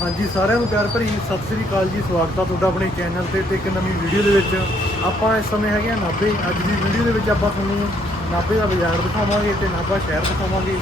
ਹਾਂਜੀ, ਸਾਰਿਆਂ ਨੂੰ ਪਿਆਰ ਭਰੀ ਸਤਿ ਸ੍ਰੀ ਅਕਾਲ ਜੀ, ਸਵਾਗਤ ਆ ਤੁਹਾਡਾ ਆਪਣੇ ਚੈਨਲ ਤੇ ਤੇ ਇੱਕ ਨਵੀਂ ਵੀਡੀਓ ਦੇ ਵਿੱਚ। ਆਪਾਂ ਇਸ ਸਮੇਂ ਹੈਗੇ ਆ ਨਾਭੇ। ਅੱਜ ਦੀ ਵੀਡੀਓ ਦੇ ਵਿੱਚ ਆਪਾਂ ਤੁਹਾਨੂੰ ਨਾਭੇ ਦਾ ਬਾਜ਼ਾਰ ਦਿਖਾਵਾਂਗੇ ਤੇ ਨਾਭਾ ਸ਼ਹਿਰ ਦਿਖਾਵਾਂਗੇ।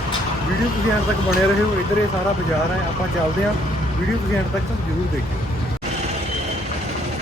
ਵੀਡੀਓ ਤੁਸੀਂ ਐਂਡ ਤੱਕ ਬਣੇ ਰਹੋ, ਇੱਧਰ ਇਹ ਸਾਰਾ ਬਾਜ਼ਾਰ ਹੈ, ਆਪਾਂ ਚੱਲਦੇ ਹਾਂ। ਵੀਡੀਓ ਤੁਸੀਂ ਐਂਡ ਤੱਕ ਜ਼ਰੂਰ ਦੇਖਿਓ।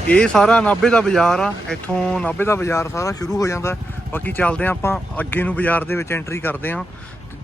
ਇਹ ਸਾਰਾ ਨਾਭੇ ਦਾ ਬਾਜ਼ਾਰ ਆ, ਇੱਥੋਂ ਨਾਭੇ ਦਾ ਬਾਜ਼ਾਰ ਸਾਰਾ ਸ਼ੁਰੂ ਹੋ ਜਾਂਦਾ ਬਾਕੀ ਚੱਲਦੇ ਆ ਆਪਾਂ, ਅੱਗੇ ਨੂੰ ਬਾਜ਼ਾਰ ਦੇ ਵਿੱਚ ਐਂਟਰੀ ਕਰਦੇ ਆ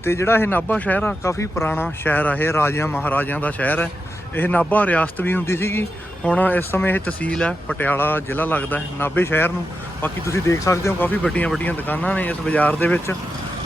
ਤੇ ਜਿਹੜਾ ਇਹ ਨਾਭਾ ਸ਼ਹਿਰ ਆ, ਕਾਫੀ ਪੁਰਾਣਾ ਸ਼ਹਿਰ ਆ, ਇਹ ਰਾਜਿਆਂ ਮਹਾਰਾਜਿਆਂ ਦਾ ਸ਼ਹਿਰ ਹੈ। ਇਹ ਨਾਭਾ ਰਿਆਸਤ ਵੀ ਹੁੰਦੀ ਸੀਗੀ। ਹੁਣ ਇਸ ਸਮੇਂ ਇਹ ਤਹਿਸੀਲ ਹੈ, ਪਟਿਆਲਾ ਜ਼ਿਲ੍ਹਾ ਲੱਗਦਾ ਹੈ, ਨਾਭੇ ਸ਼ਹਿਰ ਨੂੰ। ਬਾਕੀ ਤੁਸੀਂ ਦੇਖ ਸਕਦੇ ਹੋ ਕਾਫੀ ਵੱਡੀਆਂ ਵੱਡੀਆਂ ਦੁਕਾਨਾਂ ਨੇ ਇਸ ਬਾਜ਼ਾਰ ਦੇ ਵਿੱਚ।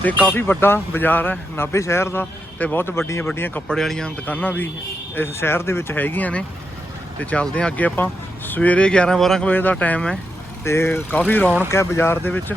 ਤੇ ਕਾਫੀ ਵੱਡਾ ਬਾਜ਼ਾਰ ਹੈ, ਨਾਭੇ ਸ਼ਹਿਰ ਦਾ ਤੇ ਬਹੁਤ ਵੱਡੀਆਂ ਵੱਡੀਆਂ ਕੱਪੜੇ ਵਾਲੀਆਂ ਦੁਕਾਨਾਂ ਵੀ ਇਸ ਸ਼ਹਿਰ ਦੇ ਵਿੱਚ ਹੈਗੀਆਂ ਨੇ। ਤੇ ਚੱਲਦੇ ਹਾਂ ਅੱਗੇ ਆਪਾਂ। ਸਵੇਰੇ 11 12 ਵਜੇ ਦਾ ਟਾਈਮ ਹੈ ਤੇ ਕਾਫੀ ਰੌਣਕ ਹੈ ਬਾਜ਼ਾਰ ਦੇ ਵਿੱਚ।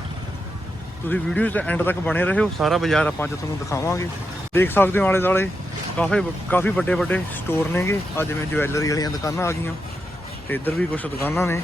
ਤੁਸੀਂ ਵੀਡੀਓ ਦੇ ਐਂਡ ਤੱਕ ਬਣੇ ਰਹੋ, ਸਾਰਾ ਬਾਜ਼ਾਰ ਆਪਾਂ ਅੱਜ ਤੁਹਾਨੂੰ ਦਿਖਾਵਾਂਗੇ। ਦੇਖ ਸਕਦੇ ਹੋ ਆਲੇ ਦਾਲੇ ਕਾਫੀ ਕਾਫੀ ਵੱਡੇ ਵੱਡੇ ਸਟੋਰ ਨੇਗੇ। ਆ ਜਿਵੇਂ ਜਵੈਲਰੀ ਵਾਲੀਆਂ ਦੁਕਾਨਾਂ ਆ ਗਈਆਂ। ਤੇ ਇੱਧਰ ਵੀ ਕੁਝ ਦੁਕਾਨਾਂ ਨੇ।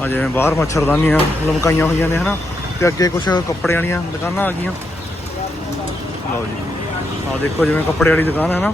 ਆ ਜਿਵੇਂ ਬਾਹਰ ਮੱਛਰਦਾਨੀਆਂ ਲਮਕਾਈਆਂ ਹੋਈਆਂ ਨੇ, ਹਨਾ? ਤੇ ਅੱਗੇ ਕੁਝ ਕੱਪੜੇ ਵਾਲੀਆਂ ਦੁਕਾਨਾਂ ਆ ਗਈਆਂ। ਲਓ ਜੀ। ਆ ਦੇਖੋ ਜਿਵੇਂ ਕੱਪੜੇ ਵਾਲੀ ਦੁਕਾਨ ਹੈ ਨਾ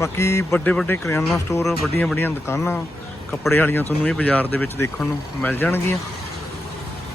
ਬਾਕੀ ਵੱਡੇ ਵੱਡੇ ਕਰਿਆਨਾ ਸਟੋਰ ਵੱਡੀਆਂ ਵੱਡੀਆਂ ਦੁਕਾਨਾਂ, ਕੱਪੜੇ ਵਾਲੀਆਂ ਤੁਹਾਨੂੰ ਇਹ ਬਾਜ਼ਾਰ ਦੇ ਵਿੱਚ ਦੇਖਣ ਨੂੰ ਮਿਲ ਜਾਣਗੀਆਂ।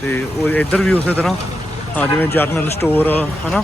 ਤੇ ਉਹ ਇੱਧਰ ਵੀ ਉਸੇ ਤਰ੍ਹਾਂ ਆ ਜਿਵੇਂ ਜਰਨਲ ਸਟੋਰ, ਹਨਾ?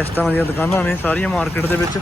ਇਸ ਤਰ੍ਹਾਂ ਦੀਆਂ ਦੁਕਾਨਾਂ ਨੇ ਸਾਰੀਆਂ ਮਾਰਕੀਟ ਦੇ ਵਿੱਚ।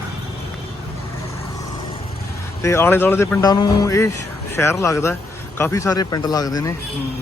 ਤੇ ਆਲੇ ਦੁਆਲੇ ਦੇ ਪਿੰਡਾਂ ਨੂੰ ਇਹ ਸ਼ਹਿਰ ਲੱਗਦਾ ਕਾਫੀ ਸਾਰੇ ਪਿੰਡ ਲੱਗਦੇ ਨੇ,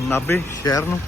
ਨਾਭੇ ਸ਼ਹਿਰ ਨੂੰ।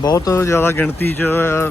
ਬਹੁਤ ਜ਼ਿਆਦਾ ਗਿਣਤੀ 'ਚ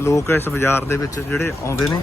ਲੋਕ ਇਸ ਬਾਜ਼ਾਰ ਦੇ ਵਿੱਚ ਜਿਹੜੇ ਆਉਂਦੇ ਨੇ,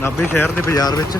ਨਾਭੇ ਸ਼ਹਿਰ ਦੇ ਬਾਜ਼ਾਰ ਵਿੱਚ।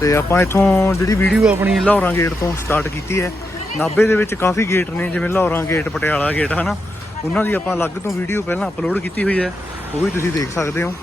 ਤੇ ਆਪਾਂ ਇੱਥੋਂ ਜਿਹੜੀ ਵੀਡੀਓ ਆਪਣੀ ਲਾਹੌਰਾਂ ਗੇਟ ਤੋਂ ਸਟਾਰਟ ਕੀਤੀ ਹੈ ਨਾਭੇ ਦੇ ਵਿੱਚ ਕਾਫੀ ਗੇਟ ਨੇ, ਜਿਵੇਂ ਲਾਹੌਰਾਂ ਗੇਟ, ਪਟਿਆਲਾ ਗੇਟ, ਹਨਾ? ਉਹਨਾਂ ਦੀ ਆਪਾਂ ਅਲੱਗ ਤੋਂ ਵੀਡੀਓ ਪਹਿਲਾਂ ਅਪਲੋਡ ਕੀਤੀ ਹੋਈ ਹੈ। ਉਹ ਵੀ ਤੁਸੀਂ ਦੇਖ ਸਕਦੇ ਹੋ।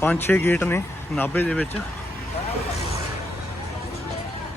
ਪੰਜ ਛੇ ਗੇਟ ਨੇ ਨਾਭੇ ਦੇ ਵਿੱਚ।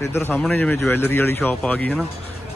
ਇੱਧਰ ਸਾਹਮਣੇ ਜਿਵੇਂ ਜਵੈਲਰੀ ਵਾਲੀ ਸ਼ਾਪ ਆ ਗਈ ਹੈ ਨਾ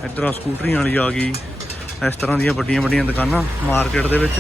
ਇੱਧਰ ਆ ਸਕੂਟਰੀਆਂ ਵਾਲੀ ਆ ਗਈ। ਇਸ ਤਰ੍ਹਾਂ ਦੀਆਂ ਵੱਡੀਆਂ ਵੱਡੀਆਂ ਦੁਕਾਨਾਂ ਮਾਰਕੀਟ ਦੇ ਵਿੱਚ।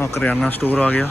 ਆ ਕਰਿਆਨਾ ਸਟੋਰ ਆ ਗਿਆ।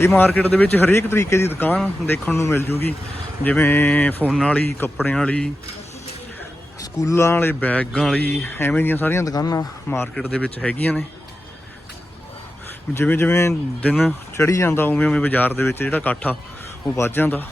ਇਹ ਮਾਰਕੀਟ ਦੇ ਵਿੱਚ ਹਰੇਕ ਤਰੀਕੇ ਦੀ ਦੁਕਾਨ ਦੇਖਣ ਨੂੰ ਮਿਲ ਜੂਗੀ। ਜਿਵੇਂ ਫੋਨਾਂ ਵਾਲੀ, ਕੱਪੜਿਆਂ ਵਾਲੀ, ਸਕੂਲਾਂ ਵਾਲੇ, ਬੈਗਾਂ ਵਾਲੀ, ਐਵੇਂ ਦੀਆਂ ਸਾਰੀਆਂ ਦੁਕਾਨਾਂ ਮਾਰਕੀਟ ਦੇ ਵਿੱਚ ਹੈਗੀਆਂ ਨੇ। ਜਿਵੇਂ ਜਿਵੇਂ ਦਿਨ ਚੜੀ ਜਾਂਦਾ ਉਵੇਂ ਉਵੇਂ ਬਾਜ਼ਾਰ ਦੇ ਵਿੱਚ ਜਿਹੜਾ ਇਕੱਠ ਆ ਉਹ ਵੱਧ ਜਾਂਦਾ।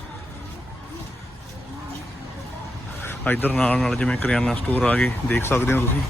ਆ ਇੱਧਰ ਨਾਲ ਨਾਲ ਜਿਵੇਂ ਕਰਿਆਨਾ ਸਟੋਰ ਆ ਗਏ, ਦੇਖ ਸਕਦੇ ਹੋ ਤੁਸੀਂ।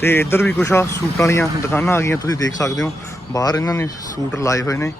ਤੇ ਇੱਧਰ ਵੀ ਕੁਛ ਆ, ਸੂਟਾਂ ਵਾਲੀਆਂ ਦੁਕਾਨਾਂ ਆ ਗਈਆਂ, ਤੁਸੀਂ ਦੇਖ ਸਕਦੇ ਹੋ। ਬਾਹਰ ਇਹਨਾਂ ਨੇ ਸੂਟ ਲਾਏ ਹੋਏ ਨੇ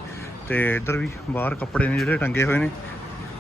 ਤੇ ਇੱਧਰ ਵੀ ਬਾਹਰ ਕੱਪੜੇ ਨੇ ਜਿਹੜੇ ਟੰਗੇ ਹੋਏ ਨੇ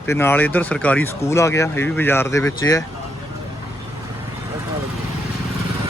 ਤੇ ਨਾਲ ਇੱਧਰ ਸਰਕਾਰੀ ਸਕੂਲ ਆ ਗਿਆ, ਇਹ ਵੀ ਬਾਜ਼ਾਰ ਦੇ ਵਿੱਚ ਹੈ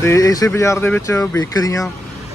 ਤੇ ਇਸੇ ਬਾਜ਼ਾਰ ਦੇ ਵਿੱਚ ਬੇਕਰੀਆਂ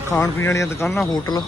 ਖਾਣ ਪੀਣ ਵਾਲੀਆਂ ਦੁਕਾਨਾਂ, ਹੋਟਲ,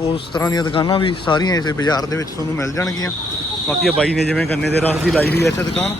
ਉਸ ਤਰ੍ਹਾਂ ਦੀਆਂ ਦੁਕਾਨਾਂ ਵੀ ਸਾਰੀਆਂ ਇਸੇ ਬਾਜ਼ਾਰ ਦੇ ਵਿੱਚ ਤੁਹਾਨੂੰ ਮਿਲ ਜਾਣਗੀਆਂ। ਬਾਕੀ ਆ ਬਾਈ ਨੇ ਜਿਵੇਂ ਗੰਨੇ ਦੇ ਰਸ ਦੀ ਲਾਈ ਹੋਈ ਹੈ ਇੱਥੇ ਦੁਕਾਨ।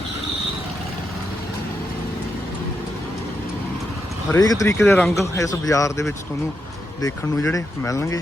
ਹਰੇਕ ਤਰੀਕੇ ਦੇ ਰੰਗ ਇਸ ਬਾਜ਼ਾਰ ਦੇ ਵਿੱਚ ਤੁਹਾਨੂੰ ਦੇਖਣ ਨੂੰ ਜਿਹੜੇ ਮਿਲਣਗੇ।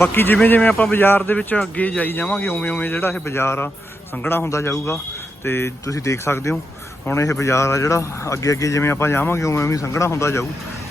ਬਾਕੀ ਜਿਵੇਂ ਜਿਵੇਂ ਆਪਾਂ ਬਾਜ਼ਾਰ ਦੇ ਵਿੱਚ ਅੱਗੇ ਜਾਈ ਜਾਵਾਂਗੇ, ਉਵੇਂ ਉਵੇਂ ਜਿਹੜਾ ਇਹ ਬਾਜ਼ਾਰ ਆ, ਸੰਘਣਾ ਹੁੰਦਾ ਜਾਊਗਾ। ਤੇ ਤੁਸੀਂ ਦੇਖ ਸਕਦੇ ਹੋ, ਹੁਣ ਇਹ ਬਾਜ਼ਾਰ ਆ ਜਿਹੜਾ, ਅੱਗੇ ਅੱਗੇ ਜਿਵੇਂ ਆਪਾਂ ਜਾਵਾਂਗੇ, ਉਵੇਂ ਉਵੇਂ ਸੰਘਣਾ ਹੁੰਦਾ ਜਾਊ।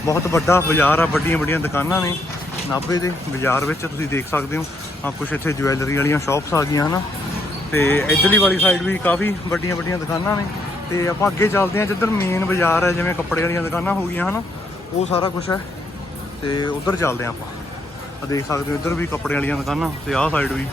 ਬਹੁਤ ਵੱਡਾ ਬਾਜ਼ਾਰ ਆ, ਵੱਡੀਆਂ ਵੱਡੀਆਂ ਦੁਕਾਨਾਂ ਨੇ ਨਾਭੇ ਦੇ ਬਾਜ਼ਾਰ ਵਿੱਚ, ਤੁਸੀਂ ਦੇਖ ਸਕਦੇ ਹੋ। ਆ ਕੁਛ ਇੱਥੇ ਜਵੈਲਰੀ ਵਾਲੀਆਂ ਸ਼ਾਪਸ ਆ ਗਈਆਂ, ਹਨਾ। ਤੇ ਇਧਰਲੀ ਵਾਲੀ ਸਾਈਡ ਵੀ ਕਾਫੀ ਵੱਡੀਆਂ ਵੱਡੀਆਂ ਦੁਕਾਨਾਂ ਨੇ। ਤੇ ਆਪਾਂ ਅੱਗੇ ਚੱਲਦੇ ਹਾਂ, ਜਿੱਧਰ ਮੇਨ ਬਾਜ਼ਾਰ ਹੈ, ਜਿਵੇਂ ਕੱਪੜੇ ਵਾਲੀਆਂ ਦੁਕਾਨਾਂ ਹੋ ਗਈਆਂ, ਹਨਾ। ਉਹ ਸਾਰਾ ਕੁਝ ਹੈ। ਤੇ ਉਧਰ ਚੱਲਦੇ ਹਾਂ ਆਪਾਂ। ਆ ਦੇਖ ਸਕਦੇ ਹੋ, ਇੱਧਰ ਵੀ ਕੱਪੜੇ ਵਾਲੀਆਂ ਦੁਕਾਨਾਂ ਤੇ ਆਹ ਸਾਈਡ ਵੀ।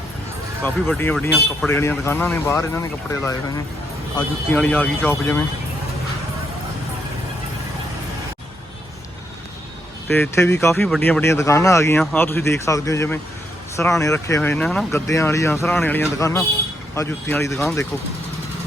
ਕਾਫੀ ਵੱਡੀਆਂ ਵੱਡੀਆਂ ਕੱਪੜੇ ਵਾਲੀਆਂ ਦੁਕਾਨਾਂ ਨੇ, ਬਾਹਰ ਇਹਨਾਂ ਨੇ ਕੱਪੜੇ ਲਾਏ ਹੋਏ ਨੇ। ਆ ਜੁੱਤੀਆਂ ਵਾਲੀ ਆ ਗਈ ਸ਼ਾਪ ਜਿਵੇਂ। ਤੇ ਇੱਥੇ ਵੀ ਕਾਫੀ ਵੱਡੀਆਂ ਵੱਡੀਆਂ ਦੁਕਾਨਾਂ ਆ ਗਈਆਂ। ਆ ਤੁਸੀਂ ਦੇਖ ਸਕਦੇ ਹੋ ਜਿਵੇਂ ਸਰਾਣੇ ਰੱਖੇ ਹੋਏ ਨੇ, ਹਨਾ? ਗੱਦਿਆਂ ਵਾਲੀਆਂ, ਸਰਾਣੇ ਵਾਲੀਆਂ ਦੁਕਾਨਾਂ। ਆ ਜੁੱਤੀਆਂ ਵਾਲੀ ਦੁਕਾਨ ਦੇਖੋ।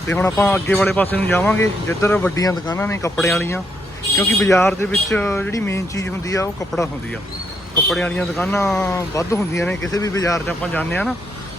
ਤੇ ਹੁਣ ਆਪਾਂ ਅੱਗੇ ਵਾਲੇ ਪਾਸੇ ਨੂੰ ਜਾਵਾਂਗੇ, ਜਿੱਧਰ ਵੱਡੀਆਂ ਦੁਕਾਨਾਂ ਨੇ ਕੱਪੜਿਆਂ ਵਾਲੀਆਂ। ਕਿਉਂਕਿ ਬਾਜ਼ਾਰ ਦੇ ਵਿੱਚ ਜਿਹੜੀ ਮੇਨ ਚੀਜ਼ ਹੁੰਦੀ ਆ, ਉਹ ਕੱਪੜਾ ਹੁੰਦੀ ਆ। ਕੱਪੜਿਆਂ ਵਾਲੀਆਂ ਦੁਕਾਨਾਂ ਵੱਧ ਹੁੰਦੀਆਂ ਨੇ ਕਿਸੇ ਵੀ ਬਾਜ਼ਾਰ 'ਚ ਆਪਾਂ ਜਾਂਦੇ ਆ ਨਾ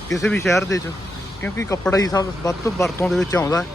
ਕਿਸੇ ਵੀ ਸ਼ਹਿਰ ਦੇ 'ਚ ਕਿਉਂਕਿ ਕੱਪੜਾ ਹੀ ਸਭ ਵੱਧ ਤੋਂ ਵਰਤੋਂ ਦੇ ਵਿੱਚ ਆਉਂਦਾ ਹੈ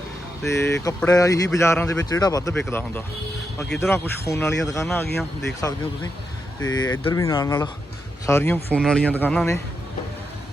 ਤੇ ਕੱਪੜਾ ਹੀ ਬਾਜ਼ਾਰਾਂ ਦੇ ਵਿੱਚ ਜਿਹੜਾ ਵੱਧ ਵਿਕਦਾ ਹੁੰਦਾ। ਬਾਕੀ ਇਧਰ ਆ ਕੁਝ ਫੋਨ ਵਾਲੀਆਂ ਦੁਕਾਨਾਂ ਆ ਗਈਆਂ ਦੇਖ ਸਕਦੇ ਹੋ ਤੁਸੀਂ। ਤੇ ਇੱਧਰ ਵੀ ਨਾਲ ਨਾਲ ਸਾਰੀਆਂ ਫੋਨ ਵਾਲੀਆਂ ਦੁਕਾਨਾਂ ਨੇ।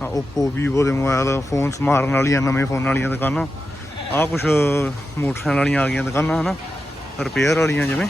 ਆ Oppo Vivo ਦੇ ਮੋਬਾਈਲ ਫੋਨ ਸਮਾਰਨ ਵਾਲੀਆਂ ਨਵੇਂ ਫੋਨ ਵਾਲੀਆਂ ਦੁਕਾਨਾਂ। ਆ ਕੁਝ ਮੋਟਰਸਾਈਕਲ ਵਾਲੀਆਂ ਆ ਗਈਆਂ ਦੁਕਾਨਾਂ ਹਨਾ? ਰਿਪੇਅਰ ਵਾਲੀਆਂ ਜਿਵੇਂ।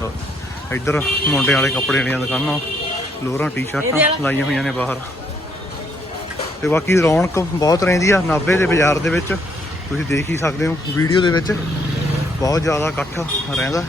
ਲਓ, ਇੱਧਰ ਮੁੰਡਿਆਂ ਵਾਲੇ ਕੱਪੜੇ ਵਾਲੀਆਂ ਦੁਕਾਨਾਂ ਲੋਰਾਂ ਟੀ-ਸ਼ਰਟਾਂ ਲਾਈਆਂ ਹੋਈਆਂ ਨੇ ਬਾਹਰ। ਤੇ ਬਾਕੀ ਰੌਣਕ ਬਹੁਤ ਰਹਿੰਦੀ ਆ ਨਾਭੇ ਦੇ ਬਾਜ਼ਾਰ ਦੇ ਵਿੱਚ। ਤੁਸੀਂ ਦੇਖ ਹੀ ਸਕਦੇ ਹੋ ਵੀਡੀਓ ਦੇ ਵਿੱਚ ਬਹੁਤ ਜ਼ਿਆਦਾ ਇਕੱਠ ਰਹਿੰਦਾ।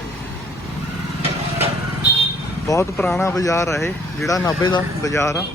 ਬਹੁਤ ਪੁਰਾਣਾ ਬਾਜ਼ਾਰ ਆ ਇਹ ਜਿਹੜਾ ਨਾਭੇ ਦਾ ਬਾਜ਼ਾਰ ਆ।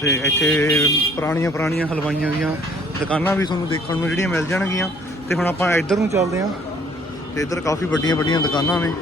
ਤੇ ਇੱਥੇ ਪੁਰਾਣੀਆਂ ਪੁਰਾਣੀਆਂ ਹਲਵਾਈਆਂ ਦੀਆਂ ਦੁਕਾਨਾਂ ਵੀ ਤੁਹਾਨੂੰ ਦੇਖਣ ਨੂੰ ਜਿਹੜੀਆਂ ਮਿਲ ਜਾਣਗੀਆਂ। ਤੇ ਹੁਣ ਆਪਾਂ ਇੱਧਰ ਨੂੰ ਚੱਲਦੇ ਆ ਤੇ ਇੱਧਰ ਕਾਫੀ ਵੱਡੀਆਂ ਵੱਡੀਆਂ ਦੁਕਾਨਾਂ ਨੇ।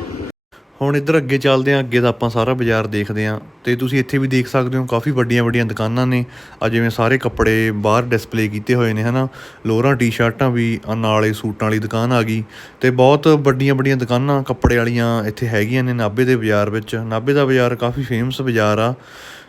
ਹੁਣ ਇੱਧਰ ਅੱਗੇ ਚੱਲਦੇ ਆਂ, ਅੱਗੇ ਦਾ ਆਪਾਂ ਸਾਰਾ ਬਾਜ਼ਾਰ ਦੇਖਦੇ ਆਂ। ਤੇ ਤੁਸੀਂ ਇੱਥੇ ਵੀ ਦੇਖ ਸਕਦੇ ਹੋ, ਕਾਫੀ ਵੱਡੀਆਂ ਵੱਡੀਆਂ ਦੁਕਾਨਾਂ ਨੇ। ਆ ਜਿਵੇਂ ਸਾਰੇ ਕੱਪੜੇ ਬਾਹਰ ਡਿਸਪਲੇ ਕੀਤੇ ਹੋਏ ਨੇ, ਹਨਾ। ਲੋਰਾਂ ਟੀ-ਸ਼ਰਟਾਂ ਵੀ, ਆ ਨਾਲੇ ਸੂਟਾਂ ਵਾਲੀ ਦੁਕਾਨ ਆ ਗਈ। ਤੇ ਬਹੁਤ ਵੱਡੀਆਂ ਵੱਡੀਆਂ ਦੁਕਾਨਾਂ ਕੱਪੜੇ ਵਾਲੀਆਂ ਇੱਥੇ ਹੈਗੀਆਂ ਨੇ ਨਾਭੇ ਦੇ ਬਾਜ਼ਾਰ ਵਿੱਚ। ਨਾਭੇ ਦਾ ਬਾਜ਼ਾਰ ਕਾਫੀ ਫੇਮਸ ਬਾਜ਼ਾਰ ਆ।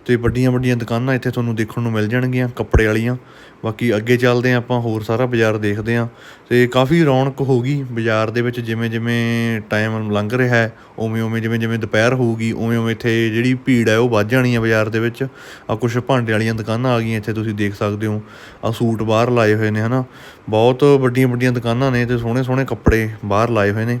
ਤੇ ਵੱਡੀਆਂ ਵੱਡੀਆਂ ਦੁਕਾਨਾਂ ਇੱਥੇ ਤੁਹਾਨੂੰ ਦੇਖਣ ਨੂੰ ਮਿਲ ਜਾਣਗੀਆਂ, ਕੱਪੜੇ ਵਾਲੀਆਂ। ਬਾਕੀ ਅੱਗੇ ਚੱਲਦੇ ਆਂ ਆਪਾਂ, ਹੋਰ ਸਾਰਾ ਬਾਜ਼ਾਰ ਦੇਖਦੇ ਆਂ ਤੇ ਕਾਫੀ ਰੌਣਕ ਹੋ ਗਈ ਬਾਜ਼ਾਰ ਦੇ ਵਿੱਚ, ਜਿਵੇਂ ਜਿਵੇਂ ਟਾਈਮ ਲੰਘ ਰਿਹਾ ਹੈ, ਉਵੇਂ ਉਵੇਂ ਜਿਵੇਂ ਜਿਵੇਂ ਦੁਪਹਿਰ ਹੋਊਗੀ, ਉਵੇਂ ਉਵੇਂ ਇੱਥੇ ਜਿਹੜੀ ਭੀੜ ਹੈ ਉਹ ਵੱਧ ਜਾਣੀ ਹੈ ਬਾਜ਼ਾਰ ਦੇ ਵਿੱਚ। ਆ ਕੁਝ ਭਾਂਡੇ ਵਾਲੀਆਂ ਦੁਕਾਨਾਂ ਆ ਗਈਆਂ ਇੱਥੇ, ਤੁਸੀਂ ਦੇਖ ਸਕਦੇ ਹੋ। ਆ ਸੂਟ ਬਾਹਰ ਲਾਏ ਹੋਏ ਨੇ, ਹਨਾ। ਬਹੁਤ ਵੱਡੀਆਂ ਵੱਡੀਆਂ ਦੁਕਾਨਾਂ ਨੇ ਤੇ ਸੋਹਣੇ ਸੋਹਣੇ ਕੱਪੜੇ ਬਾਹਰ ਲਾਏ ਹੋਏ ਨੇ।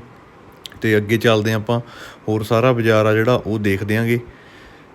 ਤੇ ਅੱਗੇ ਚੱਲਦੇ ਆਂ ਆਪਾਂ, ਹੋਰ ਸਾਰਾ ਬਾਜ਼ਾਰ ਆ ਜਿਹੜਾ, ਉਹ ਦੇਖਦੇ ਆਂਗੇ।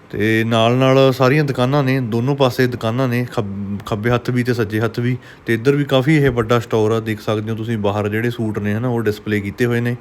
ਤੇ ਨਾਲ ਨਾਲ ਸਾਰੀਆਂ ਦੁਕਾਨਾਂ ਨੇ, ਦੋਨੋਂ ਪਾਸੇ ਦੁਕਾਨਾਂ ਨੇ, ਖੱਬ- ਖੱਬੇ ਹੱਥ ਵੀ ਤੇ ਸੱਜੇ ਹੱਥ ਵੀ, ਤੇ ਇੱਧਰ ਵੀ ਕਾਫੀ ਇਹ ਵੱਡਾ ਸਟੋਰ ਆ, ਦੇਖ ਸਕਦੇ ਹੋ ਤੁਸੀਂ ਬਾਹਰ ਜਿਹੜੇ ਸੂਟ ਨੇ ਹਨਾ, ਉਹ ਡਿਸਪਲੇ ਕੀਤੇ ਹੋਏ ਨੇ।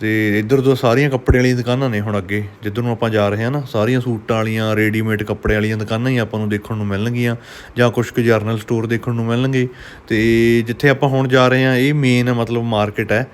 ਤੇ ਇੱਧਰ ਤੋਂ ਸਾਰੀਆਂ ਕੱਪੜੇ ਵਾਲੀਆਂ ਦੁਕਾਨਾਂ ਨੇ ਹੁਣ ਅੱਗੇ, ਜਿੱਧਰ ਨੂੰ ਆਪਾਂ ਜਾ ਰਹੇ ਹਾਂ ਨਾ, ਸਾਰੀਆਂ ਸੂਟਾਂ ਵਾਲੀਆਂ ਰੈਡੀਮੇਡ ਕੱਪੜੇ ਵਾਲੀਆਂ ਦੁਕਾਨਾਂ ਹੀ ਆਪਾਂ ਨੂੰ ਦੇਖਣ ਨੂੰ ਮਿਲਣਗੀਆਂ, ਜਾਂ ਕੁਝ ਕੁ ਜਰਨਲ ਸਟੋਰ ਦੇਖਣ ਨੂੰ ਮਿਲਣਗੇ। ਤੇ ਜਿੱਥੇ ਆਪਾਂ ਹੁਣ ਜਾ ਰਹੇ ਹਾਂ, ਇਹ ਮੇਨ ਮਤਲਬ ਮਾਰਕੀਟ ਹੈ।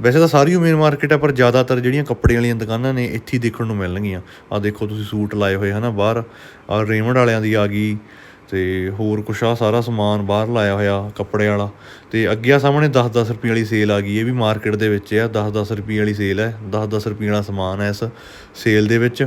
ਵੈਸੇ ਤਾਂ ਸਾਰੀ ਮੇਨ ਮਾਰਕੀਟ ਆ, ਪਰ ਜ਼ਿਆਦਾਤਰ ਜਿਹੜੀਆਂ ਕੱਪੜੇ ਵਾਲੀਆਂ ਦੁਕਾਨਾਂ ਨੇ ਇੱਥੇ ਹੀ ਦੇਖਣ ਨੂੰ ਮਿਲਣਗੀਆਂ। ਆ ਦੇਖੋ ਤੁਸੀਂ ਸੂਟ ਲਾਏ ਹੋਏ, ਹਨਾ, ਬਾਹਰ। ਆ ਰੇਮੰਡ ਵਾਲਿਆਂ ਦੀ ਆ ਗਈ, ਤੇ ਹੋਰ ਕੁਛ ਆ, ਸਾਰਾ ਸਮਾਨ ਬਾਹਰ ਲਾਇਆ ਹੋਇਆ ਕੱਪੜੇ ਵਾਲਾ। ਤੇ ਅੱਗੇ ਆ ਸਾਹਮਣੇ 10-10 ਰੁਪਏ ਵਾਲੀ ਸੇਲ ਆ ਗਈ, ਇਹ ਵੀ ਮਾਰਕੀਟ ਦੇ ਵਿੱਚ ਆ 10-10 ਰੁਪਏ ਵਾਲੀ ਸੇਲ ਹੈ 10-10 ਰੁਪਏ ਵਾਲਾ ਸਮਾਨ ਹੈ ਇਸ ਸੇਲ ਦੇ ਵਿੱਚ।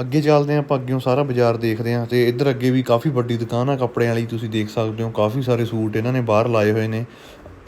ਅੱਗੇ ਚੱਲਦੇ ਹਾਂ ਆਪਾਂ ਅੱਗੇੋਂ ਸਾਰਾ ਬਾਜ਼ਾਰ ਦੇਖਦੇ ਹਾਂ, ਤੇ ਇੱਧਰ ਅੱਗੇ ਵੀ ਕਾਫੀ ਵੱਡੀ ਦੁਕਾਨ ਆ, ਕੱਪੜਿਆਂ ਵਾਲੀ ਤੁਸੀਂ ਦੇਖ ਸਕਦੇ ਹੋ, ਕਾਫੀ ਸਾਰੇ ਸੂਟ ਇਹਨਾਂ ਨੇ ਬਾਹਰ ਲਾਏ ਹੋਏ ਨੇ।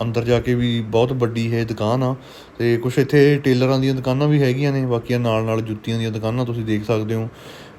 ਅੰਦਰ ਜਾ ਕੇ ਵੀ ਬਹੁਤ ਵੱਡੀ ਇਹ ਦੁਕਾਨ ਆ ਤੇ ਕੁਝ ਇੱਥੇ ਟੇਲਰਾਂ ਦੀਆਂ ਦੁਕਾਨਾਂ ਵੀ ਹੈਗੀਆਂ ਨੇ, ਬਾਕੀਆਂ ਨਾਲ ਨਾਲ ਜੁੱਤੀਆਂ ਦੀਆਂ ਦੁਕਾਨਾਂ ਤੁਸੀਂ ਦੇਖ ਸਕਦੇ ਹੋ।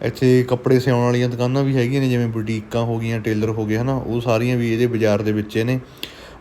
ਇੱਥੇ ਕੱਪੜੇ ਸਿਉਣ ਵਾਲੀਆਂ ਦੁਕਾਨਾਂ ਵੀ ਹੈਗੀਆਂ ਨੇ, ਜਿਵੇਂ ਬੁਟੀਕਾਂ ਹੋ ਗਈਆਂ, ਟੇਲਰ ਹੋ ਗਏ, ਹਨਾ, ਉਹ ਸਾਰੀਆਂ ਵੀ ਇਹਦੇ ਬਾਜ਼ਾਰ ਦੇ ਵਿੱਚ ਨੇ।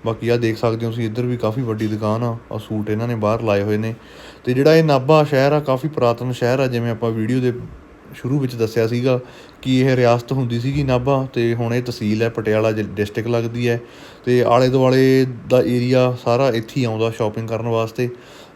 ਬਾਕੀ ਆ ਦੇਖ ਸਕਦੇ ਹੋ ਤੁਸੀਂ, ਇੱਧਰ ਵੀ ਕਾਫੀ ਵੱਡੀ ਦੁਕਾਨ ਆ ਆ ਸੂਟ ਇਹਨਾਂ ਨੇ ਬਾਹਰ ਲਾਏ ਹੋਏ ਨੇ। ਤੇ ਜਿਹੜਾ ਇਹ ਨਾਭਾ ਸ਼ਹਿਰ ਆ, ਕਾਫੀ ਪੁਰਾਤਨ ਸ਼ਹਿਰ ਆ, ਜਿਵੇਂ ਆਪਾਂ ਵੀਡੀਓ ਦੇ ਸ਼ੁਰੂ ਵਿੱਚ ਦੱਸਿਆ ਸੀਗਾ ਕਿ ਇਹ ਰਿਆਸਤ ਹੁੰਦੀ ਸੀਗੀ ਨਾਭਾ ਤੇ ਹੁਣ ਇਹ ਤਹਿਸੀਲ ਹੈ, ਪਟਿਆਲਾ ਡਿਸਟ੍ਰਿਕਟ ਲੱਗਦੀ ਹੈ ਤੇ ਆਲੇ ਦੁਆਲੇ ਦਾ ਏਰੀਆ ਸਾਰਾ ਇੱਥੇ ਹੀ ਆਉਂਦਾ ਸ਼ਾਪਿੰਗ ਕਰਨ ਵਾਸਤੇ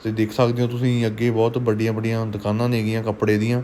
ਤੇ ਦੇਖ ਸਕਦੇ ਹੋ ਤੁਸੀਂ ਅੱਗੇ ਬਹੁਤ ਵੱਡੀਆਂ ਵੱਡੀਆਂ ਦੁਕਾਨਾਂ ਨੇਗੀਆਂ ਕੱਪੜੇ ਦੀਆਂ।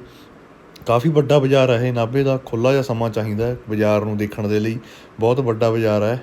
ਕਾਫੀ ਵੱਡਾ ਬਾਜ਼ਾਰ ਹੈ ਇਹ ਨਾਭੇ ਦਾ ਖੁੱਲਾ ਜਿਹਾ ਸਮਾਂ ਚਾਹੀਦਾ ਹੈ ਬਾਜ਼ਾਰ ਨੂੰ ਦੇਖਣ ਦੇ ਲਈ, ਬਹੁਤ ਵੱਡਾ ਬਾਜ਼ਾਰ ਹੈ।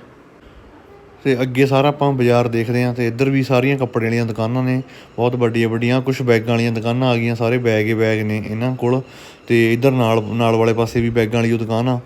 ਤੇ ਅੱਗੇ ਸਾਰਾ ਆਪਾਂ ਬਾਜ਼ਾਰ ਦੇਖਦੇ ਹਾਂ ਤੇ ਇੱਧਰ ਵੀ ਸਾਰੀਆਂ ਕੱਪੜੇ ਵਾਲੀਆਂ ਦੁਕਾਨਾਂ ਨੇ, ਬਹੁਤ ਵੱਡੀਆਂ ਵੱਡੀਆਂ ਕੁਝ ਬੈਗਾਂ ਵਾਲੀਆਂ ਦੁਕਾਨਾਂ ਆ ਗਈਆਂ, ਸਾਰੇ ਬੈਗ ਹੀ ਬੈਗ ਨੇ ਇਹਨਾਂ ਕੋਲ। ਤੇ ਇੱਧਰ ਨਾਲ ਨਾਲ ਵਾਲੇ ਪਾਸੇ ਵੀ ਬੈਗਾਂ ਵਾਲੀ ਉਹ ਦੁਕਾਨ ਆ।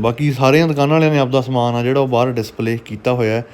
ਬਾਕੀ ਸਾਰੀਆਂ ਦੁਕਾਨਾਂ ਵਾਲਿਆਂ ਨੇ ਆਪਦਾ ਸਮਾਨ ਆ, ਜਿਹੜਾ ਉਹ ਬਾਹਰ ਡਿਸਪਲੇ ਕੀਤਾ ਹੋਇਆ ਹੈ।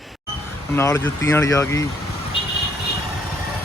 ਨਾਲ ਜੁੱਤੀਆਂ ਵਾਲੀ ਆ ਗਈ।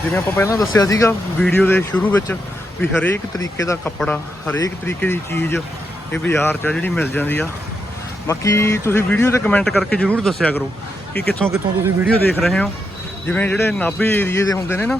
ਜਿਵੇਂ ਆਪਾਂ ਪਹਿਲਾਂ ਦੱਸਿਆ ਸੀਗਾ ਵੀਡੀਓ ਦੇ ਸ਼ੁਰੂ ਵਿੱਚ ਵੀ ਹਰੇਕ ਤਰੀਕੇ ਦਾ ਕੱਪੜਾ, ਹਰੇਕ ਤਰੀਕੇ ਦੀ ਚੀਜ਼ ਇਹ ਬਾਜ਼ਾਰ 'ਚ ਆ ਜਿਹੜੀ ਮਿਲ ਜਾਂਦੀ ਆ। ਬਾਕੀ ਤੁਸੀਂ ਵੀਡੀਓ ਤੇ ਕਮੈਂਟ ਕਰਕੇ ਜਰੂਰ ਦੱਸਿਆ ਕਰੋ ਕਿ ਕਿੱਥੋਂ ਕਿੱਥੋਂ ਤੁਸੀਂ ਵੀਡੀਓ ਦੇਖ ਰਹੇ ਹੋ। ਜਿਵੇਂ ਜਿਹੜੇ ਨਾਭੇ ਏਰੀਏ ਦੇ ਹੁੰਦੇ ਨੇ ਨਾ,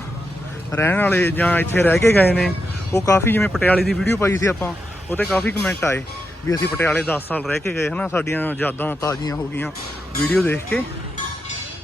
ਰਹਿਣ ਵਾਲੇ ਜਾਂ ਇੱਥੇ ਰਹਿ ਕੇ ਗਏ ਨੇ ਉਹ ਕਾਫੀ ਜਿਵੇਂ ਪਟਿਆਲੇ ਦੀ ਵੀਡੀਓ ਪਾਈ ਸੀ ਆਪਾਂ, ਉਹ ਤੇ ਕਾਫੀ ਕਮੈਂਟ ਆਏ ਵੀ ਅਸੀਂ ਪਟਿਆਲੇ 10 ਸਾਲ ਰਹਿ ਕੇ ਗਏ, ਹਨਾ, ਸਾਡੀਆਂ ਯਾਦਾਂ ਤਾਜ਼ੀਆਂ ਹੋ ਗਈਆਂ ਵੀਡੀਓ ਦੇਖ ਕੇ।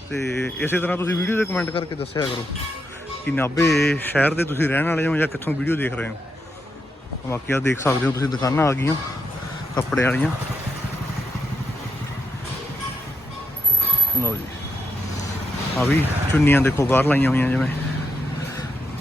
ਤੇ ਇਸੇ ਤਰ੍ਹਾਂ ਤੁਸੀਂ ਵੀਡੀਓ ਤੇ ਕਮੈਂਟ ਕਰਕੇ ਦੱਸਿਆ ਕਰੋ ਕਿ ਨਾਭੇ ਸ਼ਹਿਰ ਦੇ ਤੁਸੀਂ ਰਹਿਣ ਵਾਲੇ ਹੋ ਜਾਂ ਕਿੱਥੋਂ ਵੀਡੀਓ ਦੇਖ ਰਹੇ ਹੋ। ਬਾਕੀ ਆ ਦੇਖ ਸਕਦੇ ਹੋ ਤੁਸੀਂ, ਦੁਕਾਨਾਂ ਆ ਗਈਆਂ, ਕੱਪੜੇ ਵਾਲੀਆਂ। ਲਓ ਜੀ। ਆ ਵੀ ਚੁੰਨੀਆਂ ਦੇਖੋ ਬਾਹਰ ਲਾਈਆਂ ਹੋਈਆਂ ਜਿਵੇਂ।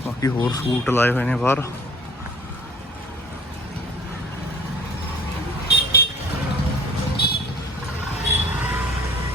ਬਾਕੀ ਹੋਰ ਸੂਟ ਲਾਏ ਹੋਏ ਨੇ ਬਾਹਰ।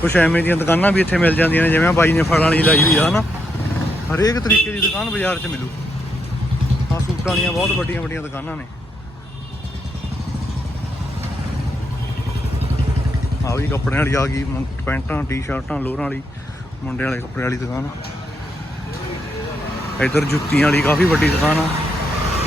ਕੁਛ ਐਵੇਂ ਦੀਆਂ ਦੁਕਾਨਾਂ ਵੀ ਇੱਥੇ ਮਿਲ ਜਾਂਦੀਆਂ ਨੇ, ਜਿਵੇਂ ਬਾਈ ਨੇ ਫਲਾਂ ਵਾਲੀ ਲਾਈ ਹੋਈ ਆ ਨਾ ਹਰੇਕ ਤਰੀਕੇ ਦੀ ਦੁਕਾਨ ਬਾਜ਼ਾਰ 'ਚ ਮਿਲੂ। ਆ ਸੂਟਾਂ ਵਾਲੀਆਂ ਬਹੁਤ ਵੱਡੀਆਂ ਵੱਡੀਆਂ ਦੁਕਾਨਾਂ ਨੇ। ਆ ਵੀ ਕੱਪੜਿਆਂ ਵਾਲੀ ਆ ਗਈ ਪੈਂਟਾਂ, ਟੀ-ਸ਼ਰਟਾਂ, ਲੋਰਾਂ ਵਾਲੀ, ਮੁੰਡਿਆਂ ਵਾਲੇ ਕੱਪੜੇ ਵਾਲੀ ਦੁਕਾਨ ਇੱਧਰ ਜੁੱਤੀਆਂ ਵਾਲੀ ਕਾਫੀ ਵੱਡੀ ਦੁਕਾਨ ਆ,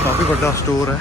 ਕਾਫੀ ਵੱਡਾ ਸਟੋਰ ਹੈ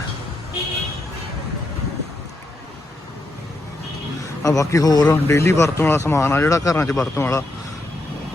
ਆ ਬਾਕੀ ਹੋਰ ਡੇਲੀ ਵਰਤੋਂ ਵਾਲਾ ਸਮਾਨ ਆ ਜਿਹੜਾ ਘਰਾਂ 'ਚ ਵਰਤੋਂ ਵਾਲਾ।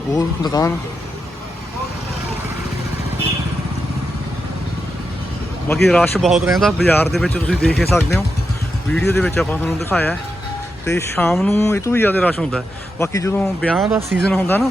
ਉਹ ਦੁਕਾਨ। ਬਾਕੀ ਰਸ਼ ਬਹੁਤ ਰਹਿੰਦਾ, ਬਾਜ਼ਾਰ ਦੇ ਵਿੱਚ ਤੁਸੀਂ ਦੇਖ ਹੀ ਸਕਦੇ ਹੋ। ਵੀਡੀਓ ਦੇ ਵਿੱਚ ਆਪਾਂ ਤੁਹਾਨੂੰ ਦਿਖਾਇਆ ਹੈ। ਤੇ ਸ਼ਾਮ ਨੂੰ ਇਹ ਤੋਂ ਵੀ ਜ਼ਿਆਦਾ ਰਸ਼ ਹੁੰਦਾ ਬਾਕੀ ਜਦੋਂ ਵਿਆਹ ਦਾ ਸੀਜ਼ਨ ਹੁੰਦਾ ਨਾ,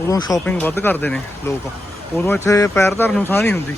ਉਦੋਂ ਸ਼ਾਪਿੰਗ ਵੱਧ ਕਰਦੇ ਨੇ ਲੋਕ। ਉਦੋਂ ਇੱਥੇ ਪੈਰ ਧਰਨ ਨੂੰ ਥਾਂ ਨਹੀਂ ਹੁੰਦੀ।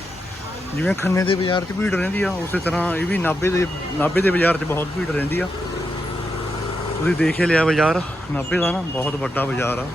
ਜਿਵੇਂ ਖੰਨੇ ਦੇ ਬਾਜ਼ਾਰ 'ਚ ਭੀੜ ਰਹਿੰਦੀ ਆ, ਉਸੇ ਤਰ੍ਹਾਂ ਇਹ ਵੀ ਨਾਭੇ ਦੇ ਨਾਭੇ ਦੇ ਬਾਜ਼ਾਰ 'ਚ ਬਹੁਤ ਭੀੜ ਰਹਿੰਦੀ ਆ। ਤੁਸੀਂ ਦੇਖ ਹੀ ਲਿਆ ਬਾਜ਼ਾਰ, ਨਾਭੇ ਦਾ ਨਾ ਬਹੁਤ ਵੱਡਾ ਬਾਜ਼ਾਰ ਆ।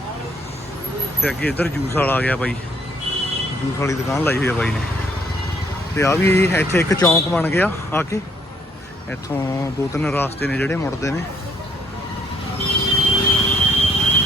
ਤੇ ਅੱਗੇ ਇੱਧਰ ਜੂਸ ਵਾਲਾ ਆ ਗਿਆ ਬਾਈ। ਜੂਸ ਵਾਲੀ ਦੁਕਾਨ ਲਾਈ ਹੋਈ ਆ ਬਾਈ ਨੇ। ਤੇ ਆ ਵੀ ਇੱਥੇ ਇੱਕ ਚੌਂਕ ਬਣ ਗਿਆ ਆ ਕੇ। ਇੱਥੋਂ ਦੋ ਤਿੰਨ ਰਾਸਤੇ ਨੇ ਜਿਹੜੇ ਮੁੜਦੇ ਨੇ।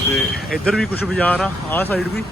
ਤੇ ਇੱਧਰ ਵੀ ਕੁਝ ਬਾਜ਼ਾਰ ਆ, ਆਹ ਸਾਈਡ ਵੀ।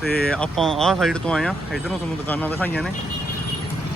ਤੇ ਆਪਾਂ ਆਹ ਸਾਈਡ ਤੋਂ ਆਏ ਆ। ਇੱਧਰੋਂ ਤੁਹਾਨੂੰ ਦੁਕਾਨਾਂ ਦਿਖਾਈਆਂ ਨੇ।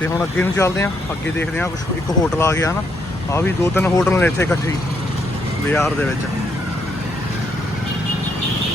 ਤੇ ਹੁਣ ਅੱਗੇ ਨੂੰ ਚੱਲਦੇ ਆ। ਅੱਗੇ ਦੇਖਦੇ ਆ ਕੁਝ ਇੱਕ ਹੋਟਲ ਆ ਗਿਆ ਨਾ। ਆ ਵੀ ਦੋ ਤਿੰਨ ਹੋਟਲ ਨੇ ਇੱਥੇ ਇਕੱਠੇ ਬਾਜ਼ਾਰ ਦੇ ਵਿੱਚ।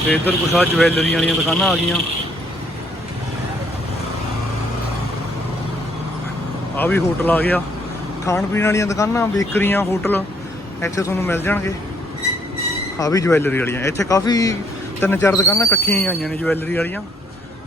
ਤੇ ਇੱਧਰ ਕੁਛ ਆ ਜਵੈਲਰੀ ਵਾਲੀਆਂ ਦੁਕਾਨਾਂ ਆ ਗਈਆਂ। ਆ ਵੀ ਹੋਟਲ ਆ ਗਿਆ। ਖਾਣ ਪੀਣ ਵਾਲੀਆਂ ਦੁਕਾਨਾਂ, ਬੇਕਰੀਆਂ, ਹੋਟਲ, ਇੱਥੇ ਤੁਹਾਨੂੰ ਮਿਲ ਜਾਣਗੇ। ਆ ਵੀ ਜਵੈਲਰੀ ਵਾਲੀਆਂ। ਇੱਥੇ ਕਾਫੀ ਤਿੰਨ ਚਾਰ ਦੁਕਾਨਾਂ ਇਕੱਠੀਆਂ ਹੀ ਆਈਆਂ ਨੇ ਜਵੈਲਰੀ ਵਾਲੀਆਂ।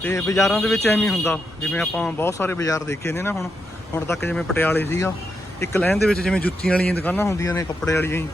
ਤੇ ਬਾਜ਼ਾਰਾਂ ਦੇ ਵਿੱਚ ਐਵੇਂ ਹੁੰਦਾ, ਜਿਵੇਂ ਆਪਾਂ ਬਹੁਤ ਸਾਰੇ ਬਾਜ਼ਾਰ ਦੇਖੇ ਨੇ ਨਾ ਹੁਣ। ਹੁਣ ਤੱਕ ਜਿਵੇਂ ਪਟਿਆਲੇ ਸੀਗਾ, ਇੱਕ ਲਾਈਨ ਦੇ ਵਿੱਚ ਜਿਵੇਂ ਜੁੱਤੀਆਂ ਵਾਲੀਆਂ ਦੁਕਾਨਾਂ ਹੁੰਦੀਆਂ ਨੇ, ਕੱਪੜੇ ਵਾਲੀਆਂ ਹੀ।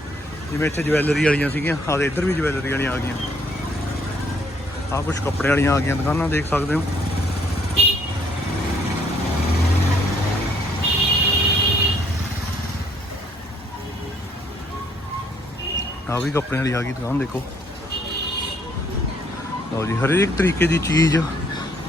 ਜਿਵੇਂ ਇੱਥੇ ਜਵੈਲਰੀ ਵਾਲੀਆਂ ਸੀਗੀਆਂ, ਆਹ ਇੱਧਰ ਵੀ ਜਵੈਲਰੀ ਵਾਲੀਆਂ ਆ ਗਈਆਂ। ਆਹ ਕੁਝ ਕੱਪੜੇ ਵਾਲੀਆਂ ਆ ਗਈਆਂ, ਦੁਕਾਨਾਂ ਦੇਖ ਸਕਦੇ ਹੋ। ਆ ਵੀ ਕੱਪੜਿਆਂ ਵਾਲੀ ਆ ਗਈ ਦੁਕਾਨ, ਦੇਖੋ। ਲਓ ਜੀ, ਹਰੇਕ ਤਰੀਕੇ ਦੀ ਚੀਜ਼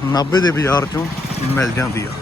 ਨਾਭੇ ਦੇ ਬਾਜ਼ਾਰ ਚੋਂ ਮਿਲ ਜਾਂਦੀ ਆ।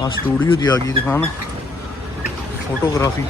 ਆ ਸਟੂਡੀਓ ਦੀ ਆ ਗਈ ਦੁਕਾਨ। ਫੋਟੋਗ੍ਰਾਫੀ।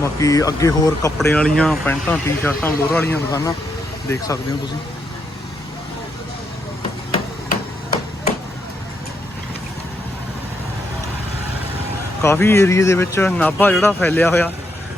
ਬਾਕੀ ਅੱਗੇ ਹੋਰ ਕੱਪੜੇ ਵਾਲੀਆਂ, ਪੈਂਟਾਂ, ਟੀ-ਸ਼ਰਟਾਂ ਲੋਅਰ ਵਾਲੀਆਂ ਦੁਕਾਨਾਂ ਦੇਖ ਸਕਦੇ ਹੋ ਤੁਸੀਂ। ਕਾਫੀ ਏਰੀਏ ਦੇ ਵਿੱਚ ਨਾਭਾ ਜਿਹੜਾ ਫੈਲਿਆ ਹੋਇਆ।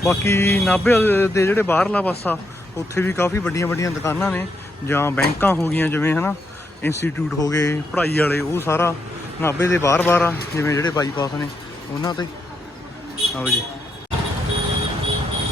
ਬਾਕੀ ਨਾਭੇ ਦੇ ਜਿਹੜੇ ਬਾਹਰਲਾ ਪਾਸਾ, ਉੱਥੇ ਵੀ ਕਾਫੀ ਵੱਡੀਆਂ ਵੱਡੀਆਂ ਦੁਕਾਨਾਂ ਨੇ, ਜਾਂ ਬੈਂਕਾਂ ਹੋ ਗਈਆਂ ਜਿਵੇਂ ਹਨਾ, ਇੰਸਟੀਚਿਊਟ ਹੋ ਗਏ, ਪੜ੍ਹਾਈ ਵਾਲੇ, ਉਹ ਸਾਰਾ ਨਾਭੇ ਦੇ ਬਾਹਰ-ਬਾਹਰ ਆ, ਜਿਵੇਂ ਜਿਹੜੇ ਬਾਈਪਾਸ ਨੇ, ਉਹਨਾਂ ਤੇ। ਆਓ ਜੀ।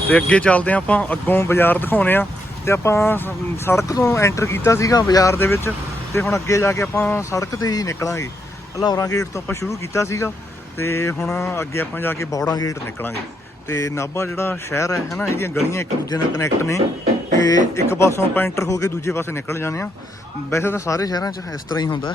ਤੇ ਅੱਗੇ ਚੱਲਦੇ ਹਾਂ ਆਪਾਂ, ਅੱਗੋਂ ਬਾਜ਼ਾਰ ਦਿਖਾਉਨੇ ਆ ਤੇ ਆਪਾਂ ਸੜਕ ਤੋਂ ਐਂਟਰ ਕੀਤਾ ਸੀਗਾ ਬਾਜ਼ਾਰ ਦੇ ਵਿੱਚ, ਤੇ ਹੁਣ ਅੱਗੇ ਜਾ ਕੇ ਆਪਾਂ ਸੜਕ ਤੇ ਹੀ ਨਿਕਲਾਂਗੇ। ਲਾਹੌਰਾਂ ਗੇਟ ਤੋਂ ਆਪਾਂ ਸ਼ੁਰੂ ਕੀਤਾ ਸੀਗਾ, ਤੇ ਹੁਣ ਅੱਗੇ ਆਪਾਂ ਜਾ ਕੇ ਬੌੜਾਂ ਗੇਟ ਨਿਕਲਾਂਗੇ। ਤੇ ਨਾਭਾ ਜਿਹੜਾ ਸ਼ਹਿਰ ਹੈ, ਹਨਾ, ਇਹਦੀਆਂ ਗਲੀਆਂ ਇੱਕ ਦੂਜੇ ਨਾਲ ਕਨੈਕਟ ਨੇ। ਤੇ ਇੱਕ ਪਾਸੋਂ ਆਪਾਂ ਐਂਟਰ ਹੋ ਕੇ ਦੂਜੇ ਪਾਸੇ ਨਿਕਲ ਜਾਂਦੇ ਆ ਵੈਸੇ ਤਾਂ ਸਾਰੇ ਸ਼ਹਿਰਾਂ 'ਚ ਇਸ ਤਰ੍ਹਾਂ ਹੀ ਹੁੰਦਾ।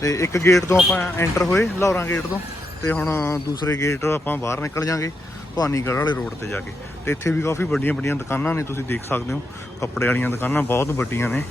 ਤੇ ਇੱਕ ਗੇਟ ਤੋਂ ਆਪਾਂ ਐਂਟਰ ਹੋਏ, ਲਾਹੌਰਾਂ ਗੇਟ ਤੋਂ। ਤੇ ਹੁਣ ਦੂਸਰੇ ਗੇਟ ਆਪਾਂ ਬਾਹਰ ਨਿਕਲ ਜਾਾਂਗੇ, ਭਵਾਨੀਗੜ੍ਹ ਵਾਲੇ ਰੋਡ ਤੇ ਜਾ ਕੇ। ਤੇ ਇੱਥੇ ਵੀ ਕਾਫੀ ਵੱਡੀਆਂ ਵੱਡੀਆਂ ਦੁਕਾਨਾਂ ਨੇ, ਤੁਸੀਂ ਦੇਖ ਸਕਦੇ ਹੋ। ਕੱਪੜੇ ਵਾਲੀਆਂ ਦੁਕਾਨਾਂ ਬਹੁਤ ਵੱਡੀਆਂ ਨੇ।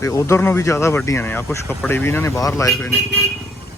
ਤੇ ਉਧਰ ਨੂੰ ਵੀ ਜ਼ਿਆਦਾ ਵੱਡੀਆਂ ਨੇ। ਆ ਕੁਝ ਕੱਪੜੇ ਵੀ ਇਹਨਾਂ ਨੇ ਬਾਹਰ ਲਾਏ ਹੋਏ ਨੇ।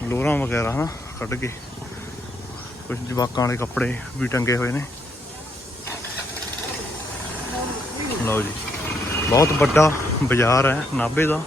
ਲੋਰਾਂ ਵਗੈਰਾ, ਹਨਾ, ਕੱਢ ਕੇ। ਕੁਝ ਜਵਾਕਾਂ ਵਾਲੇ ਕੱਪੜੇ ਵੀ ਟੰਗੇ ਹੋਏ ਨੇ। ਲਓ ਜੀ। ਬਹੁਤ ਵੱਡਾ ਬਾਜ਼ਾਰ ਹੈ, ਨਾਭੇ ਦਾ।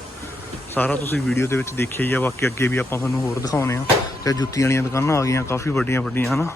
ਸਾਰਾ ਤੁਸੀਂ ਵੀਡੀਓ ਦੇ ਵਿੱਚ ਦੇਖਿਆ ਹੀ ਆ, ਬਾਕੀ ਅੱਗੇ ਵੀ ਆਪਾਂ ਤੁਹਾਨੂੰ ਹੋਰ ਦਿਖਾਉਨੇ ਆ। ਤੇ ਜੁੱਤੀਆਂ ਵਾਲੀਆਂ ਦੁਕਾਨਾਂ ਆ ਗਈਆਂ, ਕਾਫੀ ਵੱਡੀਆਂ ਵੱਡੀਆਂ, ਹਨਾ?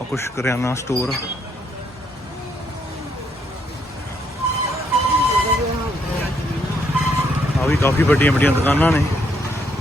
ਆ ਕੁਝ ਕਰਿਆਨਾ ਸਟੋਰ ਆ ਵੀ ਕਾਫੀ ਵੱਡੀਆਂ ਵੱਡੀਆਂ ਦੁਕਾਨਾਂ ਨੇ,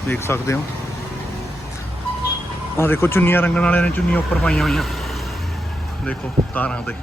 ਦੇਖ ਸਕਦੇ ਹੋ। ਆ ਦੇਖੋ, ਚੁੰਨੀਆਂ ਰੰਗਣ ਵਾਲਿਆਂ ਨੇ ਚੁੰਨੀਆਂ ਉੱਪਰ ਪਾਈਆਂ ਹੋਈਆਂ। ਦੇਖੋ, ਤਾਰਾਂ ਤੇ।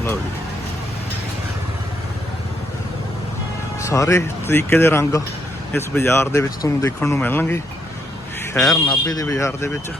ਲਓ ਜੀ। ਸਾਰੇ ਤਰੀਕੇ ਦੇ ਰੰਗ ਇਸ ਬਾਜ਼ਾਰ ਦੇ ਵਿੱਚ ਤੁਹਾਨੂੰ ਦੇਖਣ ਨੂੰ ਮਿਲਣਗੇ। ਸ਼ਹਿਰ ਨਾਭੇ ਦੇ ਬਾਜ਼ਾਰ ਦੇ ਵਿੱਚ।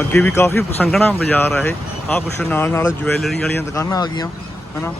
ਅੱਗੇ ਵੀ ਕਾਫੀ ਸੰਘਣਾ ਬਾਜ਼ਾਰ ਆ ਇਹ। ਆ ਕੁਛ ਨਾਲ ਨਾਲ ਜੁਐਲਰੀ ਵਾਲੀਆਂ ਦੁਕਾਨਾਂ ਆ ਗਈਆਂ, ਹਨਾ?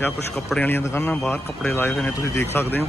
ਜਾਂ ਕੁਛ ਕੱਪੜੇ ਵਾਲੀਆਂ ਦੁਕਾਨਾਂ, ਬਾਹਰ ਕੱਪੜੇ ਲਾਏ ਹੋਏ ਨੇ, ਤੁਸੀਂ ਦੇਖ ਸਕਦੇ ਹੋ।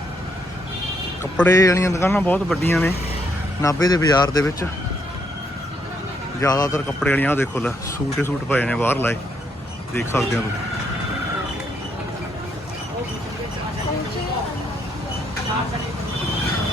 ਕੱਪੜੇ ਵਾਲੀਆਂ ਦੁਕਾਨਾਂ ਬਹੁਤ ਵੱਡੀਆਂ ਨੇ ਨਾਭੇ ਦੇ ਬਾਜ਼ਾਰ ਦੇ ਵਿੱਚ। ਜ਼ਿਆਦਾਤਰ ਕੱਪੜੇ ਵਾਲੀਆਂ ਦੇਖੋ ਲੈ, ਸੂਟ ਹੀ ਸੂਟ ਪਏ ਨੇ ਬਾਹਰ ਲਾਏ ਦੇਖ ਸਕਦੇ ਹੋ ਤੁਸੀਂ।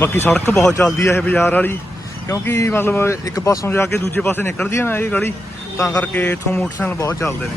ਬਾਕੀ ਸੜਕ ਬਹੁਤ ਚੱਲਦੀ ਹੈ ਇਹ ਬਾਜ਼ਾਰ ਵਾਲੀ, ਕਿਉਂਕਿ ਮਤਲਬ ਇੱਕ ਪਾਸੋਂ ਜਾ ਕੇ ਦੂਜੇ ਪਾਸੇ ਨਿਕਲਦੀ ਹੈ ਨਾ ਇਹ ਗਲੀ, ਤਾਂ ਕਰਕੇ ਇੱਥੋਂ ਮੋਟਰਸਾਈਕਲ ਬਹੁਤ ਚੱਲਦੇ ਨੇ।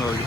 ਲਓ ਜੀ,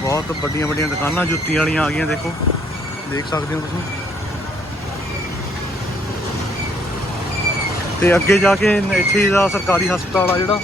ਬਹੁਤ ਵੱਡੀਆਂ ਵੱਡੀਆਂ ਦੁਕਾਨਾਂ ਜੁੱਤੀਆਂ ਵਾਲੀਆਂ ਆ ਗਈਆਂ, ਦੇਖੋ, ਦੇਖ ਸਕਦੇ ਹੋ ਤੁਸੀਂ। ਤੇ ਅੱਗੇ ਜਾ ਕੇ ਇੱਥੇ ਦਾ ਸਰਕਾਰੀ ਹਸਪਤਾਲ ਆ ਜਿਹੜਾ,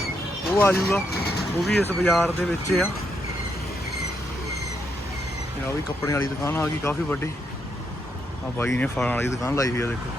ਉਹ ਆ ਜਾਊਗਾ। ਉਹ ਵੀ ਇਸ ਬਾਜ਼ਾਰ ਦੇ ਵਿੱਚ ਆ। ਇਹ ਆ ਵੀ ਕੱਪੜਿਆਂ ਵਾਲੀ ਦੁਕਾਨ ਆ ਗਈ, ਕਾਫੀ ਵੱਡੀ। ਆ ਬਾਈ ਨੇ ਫਲਾਂ ਵਾਲੀ ਦੁਕਾਨ ਲਾਈ ਹੋਈ ਆ, ਦੇਖੋ।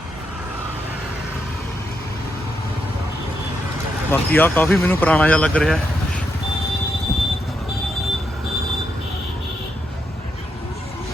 ਬਾਕੀ ਆ ਕਾਫੀ ਮੈਨੂੰ ਪੁਰਾਣਾ ਜਿਹਾ ਲੱਗ ਰਿਹਾ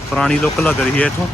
ਪੁਰਾਣੀ ਲੁੱਕ ਲੱਗ ਰਹੀ ਹੈ ਇਥੋਂ।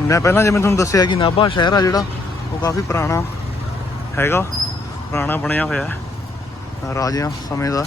ਮੈਂ ਪਹਿਲਾਂ ਜਿਵੇਂ ਤੁਹਾਨੂੰ ਦੱਸਿਆ ਕਿ ਨਾਭਾ ਸ਼ਹਿਰ ਆ ਜਿਹੜਾ, ਉਹ ਕਾਫੀ ਪੁਰਾਣਾ। ਹੈਗਾ, ਪੁਰਾਣਾ ਬਣਿਆ ਹੋਇਆ ਹੈ, ਰਾਜਿਆਂ ਸਮੇਂ ਦਾ।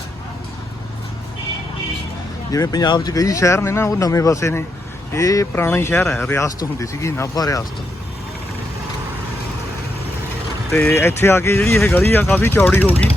ਜਿਵੇਂ ਪੰਜਾਬ 'ਚ ਕਈ ਸ਼ਹਿਰ ਨੇ ਨਾ, ਉਹ ਨਵੇਂ ਵਸੇ ਨੇ। ਇਹ ਪੁਰਾਣਾ ਹੀ ਸ਼ਹਿਰ ਹੈ, ਰਿਆਸਤ ਹੁੰਦੀ ਸੀਗੀ, ਨਾਭਾ ਰਿਆਸਤ। ਤੇ ਇੱਥੇ ਆ ਕੇ ਜਿਹੜੀ ਇਹ ਗਲੀ ਆ, ਕਾਫੀ ਚੌੜੀ ਹੋ ਗਈ।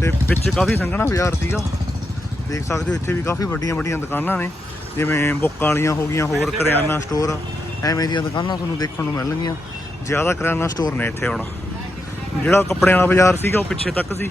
ਤੇ ਵਿੱਚ ਕਾਫੀ ਸੰਘਣਾ ਬਾਜ਼ਾਰ ਸੀਗਾ। ਦੇਖ ਸਕਦੇ ਹੋ, ਇੱਥੇ ਵੀ ਕਾਫੀ ਵੱਡੀਆਂ ਵੱਡੀਆਂ ਦੁਕਾਨਾਂ ਨੇ। ਜਿਵੇਂ ਬੁੱਕਾਂ ਵਾਲੀਆਂ ਹੋ ਗਈਆਂ, ਹੋਰ ਕਰਿਆਨਾ ਸਟੋਰ ਐਵੇਂ ਦੀਆਂ ਦੁਕਾਨਾਂ ਤੁਹਾਨੂੰ ਦੇਖਣ ਨੂੰ ਮਿਲਣਗੀਆਂ। ਜ਼ਿਆਦਾ ਕਰਿਆਨਾ ਸਟੋਰ ਨੇ ਇੱਥੇ ਹੁਣ। ਜਿਹੜਾ ਕੱਪੜਿਆਂ ਵਾਲਾ ਬਾਜ਼ਾਰ ਸੀਗਾ ਉਹ ਪਿੱਛੇ ਤੱਕ ਸੀ।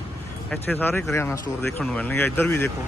ਇੱਥੇ ਸਾਰੇ ਕਰਿਆਨਾ ਸਟੋਰ ਦੇਖਣ ਨੂੰ ਮਿਲਣਗੇ। ਇੱਧਰ ਵੀ ਦੇਖੋ,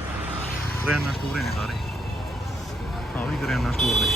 ਕਰਿਆਨਾ ਸਟੋਰ ਨੇ ਸਾਰੇ। ਆਹ ਵੀ ਕਰਿਆਨਾ ਸਟੋਰ ਨੇ।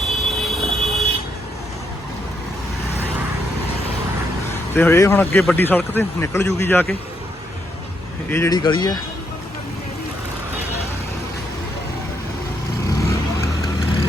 ਤੇ ਇਹ ਹੁਣ ਅੱਗੇ ਵੱਡੀ ਸੜਕ ਤੇ ਨਿਕਲ ਜੂਗੀ ਜਾ ਕੇ। ਇਹ ਜਿਹੜੀ ਗਲੀ ਹੈ।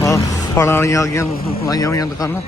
ਆ ਫਲਾਂ ਵਾਲੀਆਂ ਆ ਗਈਆਂ ਲਾਈਆਂ ਹੋਈਆਂ ਦੁਕਾਨਾਂ।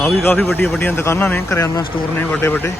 ਆ ਵੀ ਕਾਫੀ ਵੱਡੀਆਂ ਵੱਡੀਆਂ ਦੁਕਾਨਾਂ ਨੇ, ਕਰਿਆਨਾ ਸਟੋਰ ਨੇ, ਵੱਡੇ ਵੱਡੇ।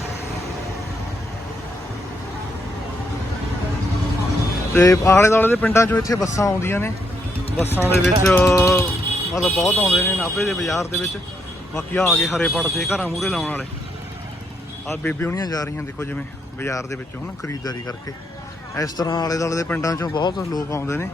ਤੇ ਆਲੇ ਦੁਆਲੇ ਦੇ ਪਿੰਡਾਂ ਚੋਂ ਇੱਥੇ ਬੱਸਾਂ ਆਉਂਦੀਆਂ ਨੇ। ਬੱਸਾਂ ਦੇ ਵਿੱਚ, ਮਤਲਬ ਬਹੁਤ ਆਉਂਦੇ ਨੇ ਨਾਭੇ ਦੇ ਬਾਜ਼ਾਰ ਦੇ ਵਿੱਚ। ਬਾਕੀ ਆ ਆ ਗਏ ਹਰੇ ਪੜਦੇ ਘਰਾਂ ਮੂਹਰੇ ਲਾਉਣ ਵਾਲੇ। ਆ ਬੇਬੀ ਹੁਣੀਆਂ ਜਾ ਰਹੀਆਂ, ਦੇਖੋ ਜਿਵੇਂ ਬਾਜ਼ਾਰ ਦੇ ਵਿੱਚੋਂ ਹਨਾ, ਖਰੀਦਦਾਰੀ ਕਰਕੇ। ਇਸ ਤਰ੍ਹਾਂ ਆਲੇ ਦੁਆਲੇ ਦੇ ਪਿੰਡਾਂ ਚੋਂ ਬਹੁਤ ਲੋਕ ਆਉਂਦੇ ਨੇ,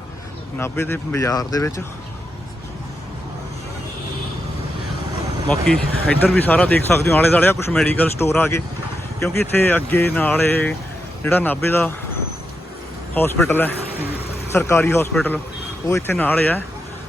ਨਾਭੇ ਦੇ ਬਾਜ਼ਾਰ ਦੇ ਵਿੱਚ। ਬਾਕੀ ਇੱਧਰ ਵੀ ਸਾਰਾ ਦੇਖ ਸਕਦੇ ਹੋ, ਆਲੇ ਦੁਆਲੇ ਆ ਕੁਝ ਮੈਡੀਕਲ ਸਟੋਰ ਆ ਗਏ ਕਿਉਂਕਿ ਇੱਥੇ ਅੱਗੇ ਨਾਲੇ ਜਿਹੜਾ ਨਾਭੇ ਦਾ ਹਸਪੀਟਲ ਹੈ, ਸਰਕਾਰੀ ਹਸਪੀਟਲ ਉਹ ਇੱਥੇ ਨਾਲ ਹੈ।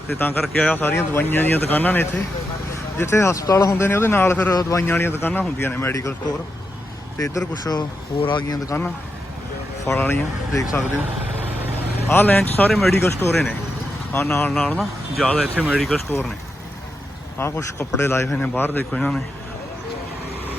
ਤੇ ਤਾਂ ਕਰਕੇ ਆ ਸਾਰੀਆਂ ਦਵਾਈਆਂ ਦੀਆਂ ਦੁਕਾਨਾਂ ਨੇ ਇੱਥੇ। ਜਿੱਥੇ ਹਸਪਤਾਲ ਹੁੰਦੇ ਨੇ, ਉਹਦੇ ਨਾਲ ਫਿਰ ਦਵਾਈਆਂ ਵਾਲੀਆਂ ਦੁਕਾਨਾਂ ਹੁੰਦੀਆਂ ਨੇ ਮੈਡੀਕਲ ਸਟੋਰ ਤੇ ਇੱਧਰ ਕੁਝ ਹੋਰ ਆ ਗਈਆਂ ਦੁਕਾਨਾਂ, ਫਲ ਵਾਲੀਆਂ, ਦੇਖ ਸਕਦੇ ਹੋ। ਆਹ ਲਾਈਨ 'ਚ ਸਾਰੇ ਮੈਡੀਕਲ ਸਟੋਰ ਨੇ। ਆ ਨਾਲ ਨਾਲ ਨਾ ਜ਼ਿਆਦਾ ਇੱਥੇ ਮੈਡੀਕਲ ਸਟੋਰ ਨੇ। ਆਹ ਕੁਝ ਕੱਪੜੇ ਲਾਏ ਹੋਏ ਨੇ, ਬਾਹਰ ਦੇਖੋ ਇਹਨਾਂ ਨੇ।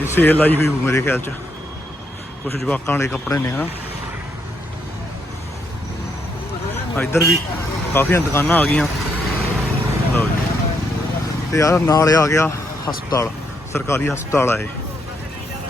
ਇਹ ਸੇਲ ਲਾਈ ਹੋਈ ਹੋਊ ਮੇਰੇ ਖਿਆਲ 'ਚ। ਕੁਝ ਜਵਾਕਾਂ ਵਾਲੇ ਕੱਪੜੇ ਨੇ, ਹਨਾ। ਆ ਇੱਧਰ ਵੀ ਕਾਫੀਆਂ ਦੁਕਾਨਾਂ ਆ ਗਈਆਂ। ਲਓ ਜੀ। ਤੇ ਯਾਰ ਨਾਲ ਆ ਗਿਆ ਹਸਪਤਾਲ, ਸਰਕਾਰੀ ਹਸਪਤਾਲ ਆ ਇਹ।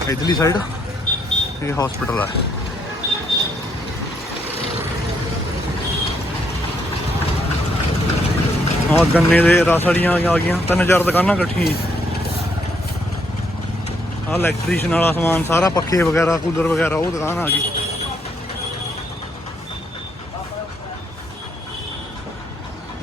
ਇਧਰਲੀ ਸਾਈਡ ਇਹ ਹਸਪੀਟਲ ਆ। ਆ ਗੰਨੇ ਦੇ ਰਸ ਵਾਲੀਆਂ ਆ ਗਈਆਂ, ਤਿੰਨ ਚਾਰ ਦੁਕਾਨਾਂ ਇਕੱਠੀਆਂ ਹੀ ਆ ਇਲੈਕਟ੍ਰੀਸ਼ੀਅਨ ਵਾਲਾ ਸਮਾਨ, ਸਾਰਾ ਪੱਖੇ ਵਗੈਰਾ, ਕੂਲਰ ਵਗੈਰਾ, ਉਹ ਦੁਕਾਨ ਆ ਗਈ।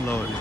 ਲਓ ਜੀ।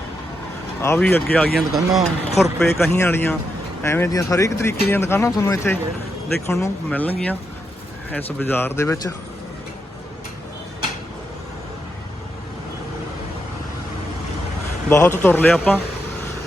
ਆ ਵੀ ਅੱਗੇ ਆ ਗਈਆਂ ਦੁਕਾਨਾਂ, ਖੁਰਪੇ, ਕਹੀਆਂ ਵਾਲੀਆਂ। ਐਵੇਂ ਦੀਆਂ ਹਰੇਕ ਤਰੀਕੇ ਦੀਆਂ ਦੁਕਾਨਾਂ ਤੁਹਾਨੂੰ ਇੱਥੇ ਦੇਖਣ ਨੂੰ ਮਿਲਣਗੀਆਂ ਇਸ ਬਾਜ਼ਾਰ ਦੇ ਵਿੱਚ। ਬਹੁਤ ਤੁਰ ਲਿਆ ਆਪਾਂ।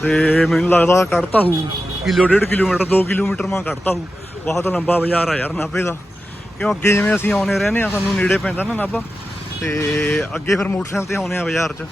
ਤੇ ਮੈਨੂੰ ਲੱਗਦਾ ਕੱਢਤਾ ਹੂ। ਕਿਲੋ, ਡੇਢ ਕਿਲੋਮੀਟਰ 2 ਕਿਲੋਮੀਟਰ ਮਾਂ ਕੱਢਤਾ ਹੂ। ਬਹੁਤ ਲੰਬਾ ਬਾਜ਼ਾਰ ਆ ਯਾਰ ਨਾਭੇ ਦਾ। ਕਿਉਂ ਅੱਗੇ ਜਿਵੇਂ ਅਸੀਂ ਆਉਨੇ ਰਹਿੰਦੇ ਆ ਸਾਨੂੰ ਨੇੜੇ ਪੈਂਦਾ ਨਾ ਨਾਭਾ। ਤੇ ਅੱਗੇ ਫਿਰ ਮੋਟਰਸਾਈਕਲ ਤੇ ਆਉਨੇ ਆ ਬਾਜ਼ਾਰ 'ਚ।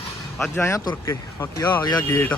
ਅੱਜ ਆਇਆ ਤੁਰ ਕੇ। ਬਾਕੀ ਆ ਆ ਗਿਆ ਗੇਟ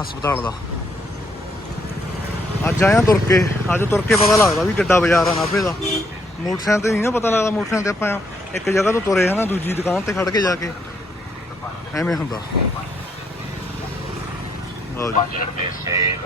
ਹਸਪਤਾਲ ਦਾ। ਅੱਜ ਆਇਆ ਤੁਰ ਕੇ। ਅੱਜ ਤੁਰ ਕੇ ਪਤਾ ਲੱਗਦਾ ਵੀ ਕਿੱਡਾ ਬਾਜ਼ਾਰ ਆ ਨਾਭੇ ਦਾ। ਮੋਟਰਸਾਈਕਲ ਤੇ ਨਹੀਂ ਨਾ ਪਤਾ ਲੱਗਦਾ ਮੋਟਰਸਾਈਕਲ ਤੇ ਆਪਾਂ ਇੱਕ ਜਗ੍ਹਾ ਤੋਂ ਤੁਰੇ ਹਨਾ, ਦੂਜੀ ਦੁਕਾਨ ਤੇ ਖੜ ਕੇ ਜਾ ਕੇ। ਐਵੇਂ ਹੁੰਦਾ। ਲਓ ਜੀ।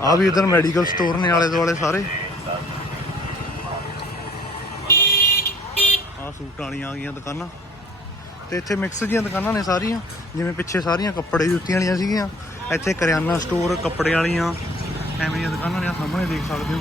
ਆ ਵੀ ਇਧਰ ਮੈਡੀਕਲ ਸਟੋਰ ਨੇ ਆਲੇ ਦੁਆਲੇ ਸਾਰੇ। ਆ ਸੂਟਾਂ ਵਾਲੀਆਂ ਆ ਗਈਆਂ ਦੁਕਾਨਾਂ। ਤੇ ਇੱਥੇ ਮਿਕਸ ਜੀਆਂ ਦੁਕਾਨਾਂ ਨੇ ਸਾਰੀਆਂ, ਜਿਵੇਂ ਪਿੱਛੇ ਸਾਰੀਆਂ ਕੱਪੜੇ ਜੁੱਤੀਆਂ ਵਾਲੀਆਂ ਸੀਗੀਆਂ। ਇੱਥੇ ਕਰਿਆਨਾ ਸਟੋਰ ਕੱਪੜੇ ਵਾਲੀਆਂ, ਐਵੇਂ ਦੀਆਂ ਦੁਕਾਨਾਂ ਨੇ। ਆ ਸਾਹਮਣੇ ਦੇਖ ਸਕਦੇ ਹੋ,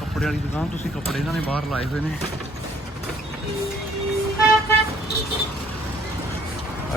ਕੱਪੜੇ ਵਾਲੀ ਦੁਕਾਨ। ਤੁਸੀਂ ਕੱਪੜੇ ਇਹਨਾਂ ਨੇ ਬਾਹਰ ਲਾਏ ਹੋਏ ਨੇ।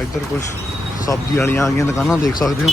ਇੱਧਰ ਕੁਝ ਸਬਜ਼ੀ ਵਾਲੀਆਂ ਆ ਗਈਆਂ ਦੁਕਾਨਾਂ, ਦੇਖ ਸਕਦੇ ਹੋ।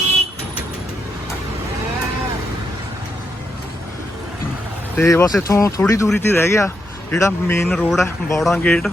ਤੇ ਬਸ ਇੱਥੋਂ ਥੋੜੀ ਦੂਰੀ ਤੇ ਰਹਿ ਗਿਆ, ਜਿਹੜਾ ਮੇਨ ਰੋਡ ਹੈ, ਬੌੜਾ ਗੇਟ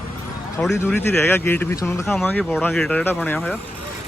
ਥੋੜੀ ਦੂਰੀ ਤੇ ਰਹਿ ਗਿਆ ਗੇਟ ਵੀ ਤੁਹਾਨੂੰ ਦਿਖਾਵਾਂਗੇ, ਬੌੜਾ ਗੇਟ ਜਿਹੜਾ ਬਣਿਆ ਹੋਇਆ।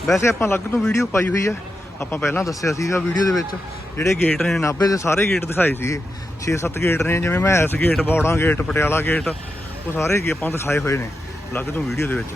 ਵੈਸੇ ਆਪਾਂ ਅਲੱਗ ਤੋਂ ਵੀਡੀਓ ਪਾਈ ਹੋਈ ਹੈ। ਆਪਾਂ ਪਹਿਲਾਂ ਦੱਸਿਆ ਸੀਗਾ ਵੀਡੀਓ ਦੇ ਵਿੱਚ, ਜਿਹੜੇ ਗੇਟ ਨੇ ਨਾਭੇ ਦੇ ਸਾਰੇ ਗੇਟ ਦਿਖਾਏ ਸੀਗੇ। 6-7 ਗੇਟ ਨੇ, ਜਿਵੇਂ Mehas gate Baura gate Patiala gate ਉਹ ਸਾਰੇ ਗੇ ਆਪਾਂ ਦਿਖਾਏ ਹੋਏ ਨੇ, ਅਲੱਗ ਤੋਂ ਵੀਡੀਓ ਦੇ ਵਿੱਚ।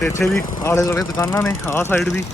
ਤੇ ਇੱਥੇ ਵੀ ਆਲੇ ਦੁਆਲੇ ਦੁਕਾਨਾਂ ਨੇ, ਆਹ ਸਾਈਡ ਵੀ,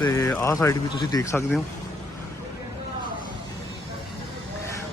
ਤੇ ਆਹ ਸਾਈਡ ਵੀ ਤੁਸੀਂ ਦੇਖ ਸਕਦੇ ਹੋ।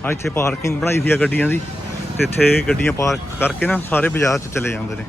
ਆ ਇੱਥੇ ਪਾਰਕਿੰਗ ਬਣਾਈ ਹੋਈ ਆ ਗੱਡੀਆਂ ਦੀ ਤੇ ਇੱਥੇ ਗੱਡੀਆਂ ਪਾਰਕ ਕਰਕੇ ਨਾ ਸਾਰੇ ਬਾਜ਼ਾਰ 'ਚ ਚਲੇ ਜਾਂਦੇ ਨੇ।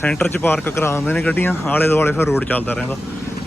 ਸੈਂਟਰ 'ਚ ਪਾਰਕ ਕਰਾ ਦਿੰਦੇ ਨੇ ਗੱਡੀਆਂ, ਆਲੇ ਦੁਆਲੇ ਫਿਰ ਰੋਡ ਚੱਲਦਾ ਰਹਿੰਦਾ।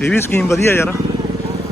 ਇਹ ਵੀ ਸਕੀਮ ਵਧੀਆ ਯਾਰ।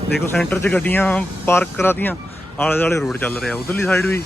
ਦੇਖੋ ਸੈਂਟਰ 'ਚ ਗੱਡੀਆਂ ਪਾਰਕ ਕਰਾਤੀਆਂ, ਆਲੇ ਦੁਆਲੇ ਰੋਡ ਚੱਲ ਰਿਹਾ, ਉਧਰਲੀ ਸਾਈਡ ਵੀ,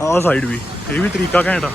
ਆਹ ਸਾਈਡ ਵੀ, ਇਹ ਵੀ ਤਰੀਕਾ ਘੈਂਟ ਆ।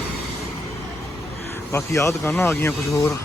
ਬਾਕੀ ਆਹ ਦੁਕਾਨਾਂ ਆ ਗਈਆਂ ਕੁਝ ਹੋਰ,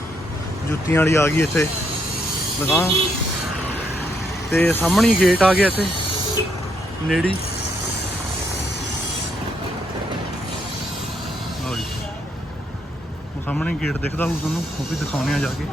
ਜੁੱਤੀਆਂ ਵਾਲੀ ਆ ਗਈ ਇੱਥੇ। ਦੁਕਾਨ ਤੇ ਸਾਹਮਣੇ ਗੇਟ ਆ ਗਿਆ ਇੱਥੇ। ਨੇੜੀ। ਸਾਹਮਣੇ ਗੇਟ ਦਿਖਦਾ ਹੋਊ ਤੁਹਾਨੂੰ, ਉਹ ਵੀ ਦਿਖਾਉਂਦੇ ਆ ਜਾ ਕੇ।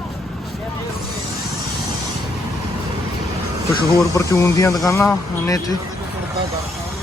ਕੁਝ ਹੋਰ ਪਰਚੂਨ ਦੀਆਂ ਦੁਕਾਨਾਂ ਨੇ ਇੱਥੇ।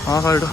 ਆਹ ਸਾਈਡ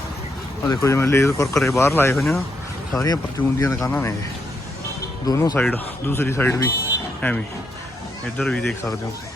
ਆ ਦੇਖੋ ਜਿਵੇਂ ਲੇਜ਼ ਕੁਰਕਰੇ ਬਾਹਰ ਲਾਏ ਹੋਏ ਨੇ ਨਾ, ਸਾਰੀਆਂ ਪਰਚੂਨ ਦੀਆਂ ਦੁਕਾਨਾਂ ਨੇ ਇਹ। ਦੋਨੋਂ ਸਾਈਡ ਦੂਸਰੀ ਸਾਈਡ ਵੀ, ਐਵੇਂ। ਇੱਧਰ ਵੀ ਦੇਖ ਸਕਦੇ ਹੋ ਤੁਸੀਂ।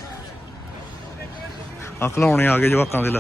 ਆ ਖਿਲਾਉਣੇ ਆ ਗਏ ਜਵਾਕਾਂ ਦੇ ਲੈ।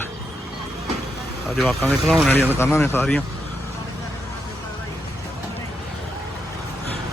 ਆ ਜਵਾਕਾਂ ਦੇ ਖਿਲਾਉਣੇ ਵਾਲੀਆਂ ਦੁਕਾਨਾਂ ਨੇ ਸਾਰੀਆਂ।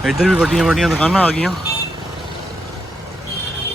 ਇੱਧਰ ਵੀ ਵੱਡੀਆਂ ਵੱਡੀਆਂ ਦੁਕਾਨਾਂ ਆ ਗਈਆਂ।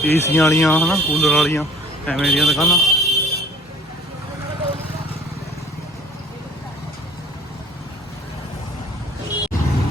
ਏਸੀਆਂ ਵਾਲੀਆਂ, ਹਨਾ, ਕੂਲਰ ਵਾਲੀਆਂ, ਐਵੇਂ ਦੀਆਂ ਦੁਕਾਨਾਂ।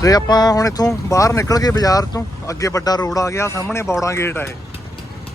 ਤੇ ਆਪਾਂ ਹੁਣ ਇੱਥੋਂ ਬਾਹਰ ਨਿਕਲ ਕੇ ਬਾਜ਼ਾਰ ਤੋਂ। ਅੱਗੇ ਵੱਡਾ ਰੋਡ ਆ ਗਿਆ, ਸਾਹਮਣੇ ਬੌੜਾ ਗੇਟ ਆ ਇਹ।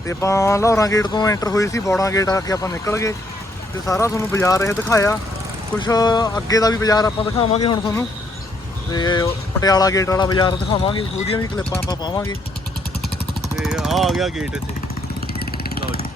ਤੇ ਆਪਾਂ ਲਾਹੌਰਾਂ ਗੇਟ ਤੋਂ ਐਂਟਰ ਹੋਏ ਸੀ, ਬੌੜਾ ਗੇਟ ਆ ਕੇ ਆਪਾਂ ਨਿਕਲ ਗਏ। ਤੇ ਸਾਰਾ ਤੁਹਾਨੂੰ ਬਾਜ਼ਾਰ ਇਹ ਦਿਖਾਇਆ। ਕੁਝ ਅੱਗੇ ਦਾ ਵੀ ਬਾਜ਼ਾਰ ਆਪਾਂ ਦਿਖਾਵਾਂਗੇ ਹੁਣ ਤੁਹਾਨੂੰ। ਤੇ ਪਟਿਆਲਾ ਗੇਟ ਵਾਲਾ ਬਾਜ਼ਾਰ ਦਿਖਾਵਾਂਗੇ, ਉਹਦੀਆਂ ਵੀ ਕਲਿੱਪਾਂ ਆਪਾਂ ਪਾਵਾਂਗੇ। ਤੇ ਆ ਆ ਗਿਆ ਗੇਟ ਇੱਥੇ। ਲਓ ਜੀ,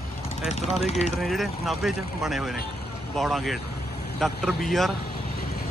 ਇਸ ਤਰ੍ਹਾਂ ਦੇ ਗੇਟ ਨੇ ਜਿਹੜੇ ਨਾਭੇ 'ਚ ਬਣੇ ਹੋਏ ਨੇ, Baura gate doctor B R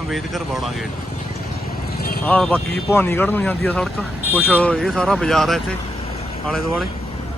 Ambedkar Baura gate ਆਹ ਬਾਕੀ ਭਵਾਨੀਗੜ੍ਹ ਨੂੰ ਜਾਂਦੀ ਆ ਸੜਕ, ਕੁਛ ਇਹ ਸਾਰਾ ਬਾਜ਼ਾਰ ਹੈ ਇੱਥੇ, ਆਲੇ ਦੁਆਲੇ।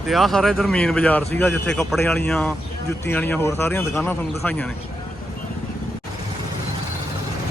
ਤੇ ਆਹ ਸਾਰਾ ਇਧਰ ਮੇਨ ਬਾਜ਼ਾਰ ਸੀਗਾ, ਜਿੱਥੇ ਕੱਪੜੇ ਵਾਲੀਆਂ, ਜੁੱਤੀਆਂ ਵਾਲੀਆਂ ਹੋਰ ਸਾਰੀਆਂ ਦੁਕਾਨਾਂ ਤੁਹਾਨੂੰ ਦਿਖਾਈਆਂ ਨੇ।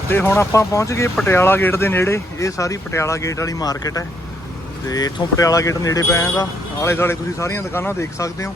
ਤੇ ਹੁਣ ਆਪਾਂ ਪਹੁੰਚ ਗਏ ਪਟਿਆਲਾ ਗੇਟ ਦੇ ਨੇੜੇ। ਇਹ ਸਾਰੀ ਪਟਿਆਲਾ ਗੇਟ ਵਾਲੀ ਮਾਰਕੀਟ ਹੈ। ਤੇ ਇੱਥੋਂ ਪਟਿਆਲਾ ਗੇਟ ਨੇੜੇ ਪੈ ਜਾਂਦਾ। ਆਲੇ ਦੁਆਲੇ ਤੁਸੀਂ ਸਾਰੀਆਂ ਦੁਕਾਨਾਂ ਦੇਖ ਸਕਦੇ ਹੋ।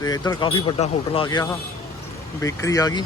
ਤੇ ਇੱਧਰ ਕਾਫੀ ਵੱਡਾ ਹੋਟਲ ਆ ਗਿਆ ਆ ਬੇਕਰੀ ਆ ਗਈ।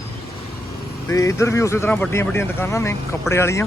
ਤੇ ਇੱਧਰ ਵੀ ਉਸੇ ਤਰ੍ਹਾਂ ਵੱਡੀਆਂ ਵੱਡੀਆਂ ਦੁਕਾਨਾਂ ਨੇ, ਕੱਪੜੇ ਵਾਲੀਆਂ।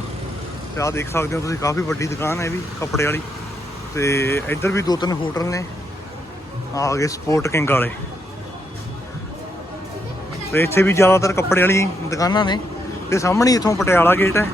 ਤੇ ਆਹ ਦੇਖ ਸਕਦੇ ਹੋ ਤੁਸੀਂ, ਕਾਫੀ ਵੱਡੀ ਦੁਕਾਨ ਹੈ ਇਹ ਵੀ, ਕੱਪੜੇ ਵਾਲੀ। ਤੇ ਇੱਧਰ ਵੀ ਦੋ ਤਿੰਨ ਹੋਟਲ ਨੇ। ਆ ਗਏ ਸਪੋਰਟ ਕਿੰਗ ਵਾਲੇ। ਤੇ ਇੱਥੇ ਵੀ ਜ਼ਿਆਦਾਤਰ ਕੱਪੜੇ ਵਾਲੀ ਦੁਕਾਨਾਂ ਨੇ। ਤੇ ਸਾਹਮਣੇ ਹੀ ਇੱਥੋਂ ਪਟਿਆਲਾ ਗੇਟ ਹੈ।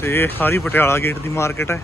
ਤੇ ਸਾਰੀ ਪਟਿਆਲਾ ਗੇਟ ਦੀ ਮਾਰਕੀਟ ਹੈ।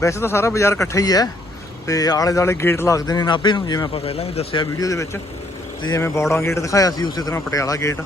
ਵੈਸੇ ਤਾਂ ਸਾਰਾ ਬਾਜ਼ਾਰ ਇਕੱਠਾ ਹੀ ਹੈ। ਤੇ ਆਲੇ ਦਾਲੇ ਗੇਟ ਲੱਗਦੇ ਨੇ ਨਾਭੇ ਨੂੰ, ਜਿਵੇਂ ਆਪਾਂ ਪਹਿਲਾਂ ਵੀ ਦੱਸਿਆ ਵੀਡੀਓ ਦੇ ਵਿੱਚ। ਤੇ ਜਿਵੇਂ ਬੌੜਾ ਗੇਟ ਦਿਖਾਇਆ ਸੀ, ਉਸੇ ਤਰ੍ਹਾਂ ਪਟਿਆਲਾ ਗੇਟ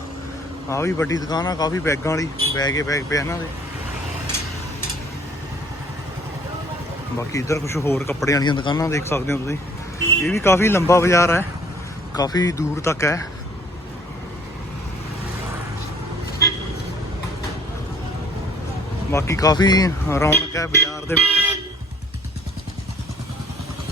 ਆ ਵੀ ਵੱਡੀ ਦੁਕਾਨ ਆ, ਕਾਫੀ ਬੈਗਾਂ ਵਾਲੀ, ਬੈਗ ਬੈਗ ਪਿਆ ਇਹਨਾਂ ਦੇ। ਬਾਕੀ ਇੱਧਰ ਕੁਝ ਹੋਰ ਕੱਪੜੇ ਵਾਲੀਆਂ ਦੁਕਾਨਾਂ ਦੇਖ ਸਕਦੇ ਹੋ ਤੁਸੀਂ। ਇਹ ਵੀ ਕਾਫੀ ਲੰਬਾ ਬਾਜ਼ਾਰ ਹੈ। ਕਾਫੀ ਦੂਰ ਤੱਕ ਹੈ। ਬਾਕੀ ਕਾਫੀ ਰੌਣਕ ਹੈ ਬਾਜ਼ਾਰ ਦੇ ਵਿੱਚ।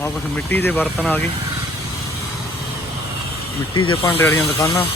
ਆਹ ਕੁਝ ਮਿੱਟੀ ਦੇ ਬਰਤਨ ਆ ਗਏ। ਮਿੱਟੀ ਦੇ ਭਾਂਡੇ ਵਾਲੀਆਂ ਦੁਕਾਨਾਂ।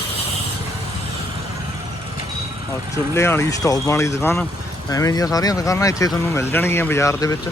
ਆ ਚੁੱਲ੍ਹੇ ਵਾਲੀ, ਸਟੋਵ ਵਾਲੀ ਦੁਕਾਨ। ਐਵੇਂ ਦੀਆਂ ਸਾਰੀਆਂ ਦੁਕਾਨਾਂ ਇੱਥੇ ਤੁਹਾਨੂੰ ਮਿਲ ਜਾਣਗੀਆਂ ਬਾਜ਼ਾਰ ਦੇ ਵਿੱਚ।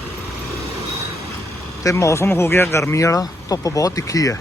ਤੇ ਮੌਸਮ ਹੋ ਗਿਆ ਗਰਮੀ ਵਾਲਾ, ਧੁੱਪ ਬਹੁਤ ਤਿੱਖੀ ਹੈ।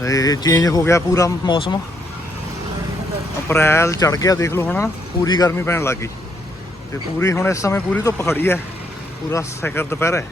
ਤੇ ਚੇਂਜ ਹੋ ਗਿਆ ਪੂਰਾ ਮੌਸਮ। ਅਪ੍ਰੈਲ ਚੜ ਗਿਆ, ਦੇਖ ਲਓ ਹੁਣ ਨਾ ਪੂਰੀ ਗਰਮੀ ਪੈਣ ਲੱਗ ਗਈ। ਤੇ ਪੂਰੀ ਹੁਣ ਇਸ ਸਮੇਂ ਪੂਰੀ ਧੁੱਪ ਖੜੀ ਹੈ ਪੂਰਾ ਸਿਖਰ ਦੁਪਹਿਰ ਹੈ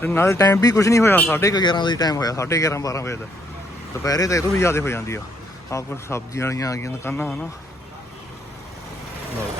ਤੇ ਨਾਲੇ ਟਾਈਮ ਵੀ ਕੁਝ ਨਹੀਂ ਹੋਇਆ 11:30 ਦਾ ਹੀ ਟਾਈਮ ਹੋਇਆ 11:30 12 ਵਜੇ ਦਾ। ਦੁਪਹਿਰੇ ਤਾਂ ਇਹ ਤੋਂ ਵੀ ਜ਼ਿਆਦਾ ਹੋ ਜਾਂਦੀ ਆ। ਆਹ ਕੁਝ ਸਬਜ਼ੀਆਂ ਵਾਲੀਆਂ ਆ ਗਈਆਂ ਦੁਕਾਨਾਂ, ਹਨਾ। ਲਓ।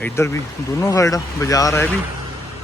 ਇੱਧਰ ਵੀ, ਦੋਨੋਂ ਸਾਈਡ ਬਾਜ਼ਾਰ ਹੈ ਵੀ,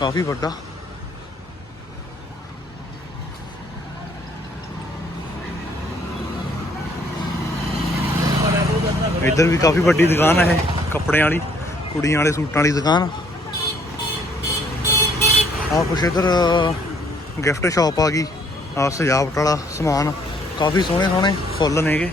ਕਾਫੀ ਵੱਡਾ। ਇੱਧਰ ਵੀ ਕਾਫੀ ਵੱਡੀ ਦੁਕਾਨ ਹੈ ਇਹ, ਕੱਪੜਿਆਂ ਵਾਲੀ, ਕੁੜੀਆਂ ਵਾਲੇ ਸੂਟਾਂ ਵਾਲੀ ਦੁਕਾਨ। ਆ ਕੁਛ ਇੱਧਰ ਗਿਫਟ ਸ਼ਾਪ ਆ ਗਈ। ਆ ਸਜਾਵਟ ਵਾਲਾ ਸਮਾਨ, ਕਾਫੀ ਸੋਹਣੇ ਸੋਹਣੇ, ਫੁੱਲ ਨੇਗੇ।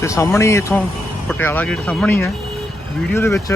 ਤੇ ਸਾਹਮਣੇ ਹੀ ਇੱਥੋਂ ਪਟਿਆਲਾ ਗੇਟ ਸਾਹਮਣੇ ਹੈ ਵੀਡੀਓ ਦੇ ਵਿੱਚ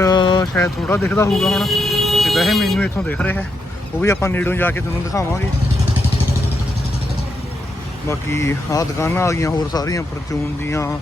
ਸ਼ਾਇਦ ਥੋੜਾ ਦਿਖਦਾ ਹੋਊਗਾ ਹੁਣ। ਤੇ ਵੈਸੇ ਮੈਨੂੰ ਇੱਥੋਂ ਦਿਖ ਰਿਹਾ ਹੈ। ਉਹ ਵੀ ਆਪਾਂ ਨੇੜੋਂ ਜਾ ਕੇ ਤੁਹਾਨੂੰ ਦਿਖਾਵਾਂਗੇ। ਬਾਕੀ ਆਹ ਦੁਕਾਨਾਂ ਆ ਗਈਆਂ ਹੋਰ ਸਾਰੀਆਂ, ਪਰਚੂਨ ਦੀਆਂ,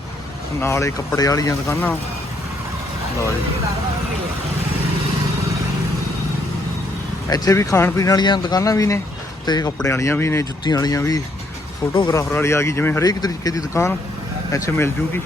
ਨਾਲੇ ਕੱਪੜੇ ਵਾਲੀਆਂ ਦੁਕਾਨਾਂ। ਲਓ ਜੀ। ਇੱਥੇ ਵੀ ਖਾਣ ਪੀਣ ਵਾਲੀਆਂ ਦੁਕਾਨਾਂ ਵੀ ਨੇ ਤੇ ਕੱਪੜੇ ਵਾਲੀਆਂ ਵੀ ਨੇ, ਜੁੱਤੀਆਂ ਵਾਲੀਆਂ ਵੀ। ਫੋਟੋਗ੍ਰਾਫਰ ਵਾਲੀ ਆ ਗਈ, ਜਿਵੇਂ ਹਰੇਕ ਤਰੀਕੇ ਦੀ ਦੁਕਾਨ ਇੱਥੇ ਮਿਲ ਜੂਗੀ।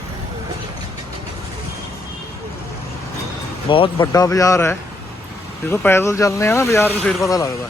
ਬਹੁਤ ਵੱਡਾ ਬਾਜ਼ਾਰ ਹੈ। ਜਦੋਂ ਪੈਦਲ ਚੱਲਦੇ ਆ ਨਾ ਬਾਜ਼ਾਰ 'ਚ, ਫਿਰ ਪਤਾ ਲੱਗਦਾ।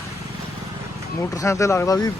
ਮੋਟਰਸਾਈਕਲ ਤੇ ਲੱਗਦਾ ਵੀ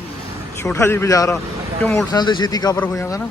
ਛੋਟਾ ਜਿਹਾ ਬਾਜ਼ਾਰ ਆ ਕਿ ਮੋਟਰਸਾਈਕਲ ਤੇ ਛੇਤੀ ਕਵਰ ਹੋ ਜਾਂਦਾ ਨਾ।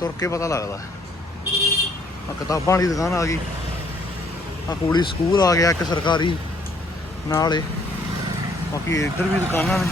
ਤੁਰ ਕੇ ਪਤਾ ਲੱਗਦਾ। ਆ ਕਿਤਾਬਾਂ ਵਾਲੀ ਦੁਕਾਨ ਆ ਗਈ। ਆ ਕੋਲੀ ਸਕੂਲ ਆ ਗਿਆ ਇੱਕ ਸਰਕਾਰੀ, ਨਾਲੇ ਬਾਕੀ ਇੱਧਰ ਵੀ ਦੁਕਾਨਾਂ ਨੇ।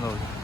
ਲਓ ਜੀ।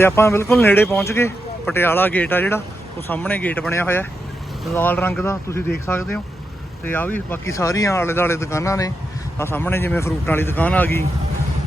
ਤੇ ਆਪਾਂ ਬਿਲਕੁਲ ਨੇੜੇ ਪਹੁੰਚ ਗਏ। ਪਟਿਆਲਾ ਗੇਟ ਆ ਜਿਹੜਾ, ਉਹ ਸਾਹਮਣੇ ਗੇਟ ਬਣਿਆ ਹੋਇਆ ਹੈ। ਲਾਲ ਰੰਗ ਦਾ, ਤੁਸੀਂ ਦੇਖ ਸਕਦੇ ਹੋ। ਤੇ ਆ ਵੀ ਬਾਕੀ ਸਾਰੀਆਂ ਆਲੇ ਦਾਲੇ ਦੁਕਾਨਾਂ ਨੇ। ਆ ਸਾਹਮਣੇ ਜਿਵੇਂ ਫਰੂਟਾਂ ਵਾਲੀ ਦੁਕਾਨ ਆ ਗਈ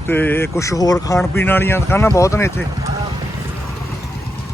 ਤੇ ਕੁਝ ਹੋਰ ਖਾਣ ਪੀਣ ਵਾਲੀਆਂ ਦੁਕਾਨਾਂ ਬਹੁਤ ਨੇ ਇੱਥੇ।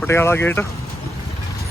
ਪਟਿਆਲਾ ਗੇਟ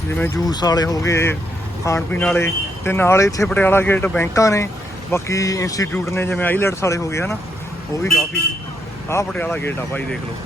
ਜਿਵੇਂ ਜੂਸ ਵਾਲੇ ਹੋ ਗਏ, ਖਾਣ ਪੀਣ ਵਾਲੇ। ਤੇ ਨਾਲ ਇੱਥੇ ਪਟਿਆਲਾ ਗੇਟ ਬੈਂਕਾਂ ਨੇ। ਬਾਕੀ ਇੰਸਟੀਚਿਊਟ ਨੇ ਜਿਵੇਂ ਆਈਲੈਟਸ ਵਾਲੇ ਹੋ ਗਏ, ਹਨਾ? ਉਹ ਵੀ ਕਾਫੀ। ਆਹ ਪਟਿਆਲਾ ਗੇਟ ਆ, ਭਾਈ ਦੇਖ ਲਓ।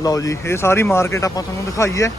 ਲਓ ਜੀ, ਇਹ ਸਾਰੀ ਮਾਰਕੀਟ ਆਪਾਂ ਤੁਹਾਨੂੰ ਦਿਖਾਈ ਹੈ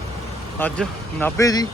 ਅੱਜ ਨਾਭੇ ਦੀ।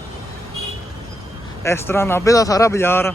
ਇਸ ਤਰ੍ਹਾਂ ਨਾਭੇ ਦਾ ਸਾਰਾ ਬਾਜ਼ਾਰ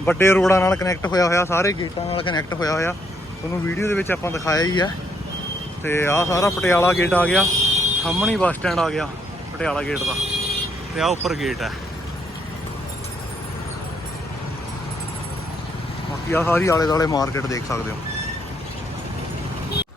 ਵੱਡੇ ਰੋਡਾਂ ਨਾਲ ਕਨੈਕਟ ਹੋਇਆ ਹੋਇਆ, ਸਾਰੇ ਗੇਟਾਂ ਨਾਲ ਕਨੈਕਟ ਹੋਇਆ ਹੋਇਆ। ਤੁਹਾਨੂੰ ਵੀਡੀਓ ਦੇ ਵਿੱਚ ਆਪਾਂ ਦਿਖਾਇਆ ਹੀ ਹੈ। ਤੇ ਆਹ ਸਾਰਾ ਪਟਿਆਲਾ ਗੇਟ ਆ ਗਿਆ। ਸਾਹਮਣੇ ਬੱਸ ਸਟੈਂਡ ਆ ਗਿਆ, ਪਟਿਆਲਾ ਗੇਟ ਦਾ। ਤੇ ਆਹ ਉੱਪਰ ਗੇਟ ਹੈ। ਬਾਕੀ ਆ ਸਾਰੀ ਆਲੇ ਦਾਲੇ ਮਾਰਕੀਟ ਦੇਖ ਸਕਦੇ ਹੋ।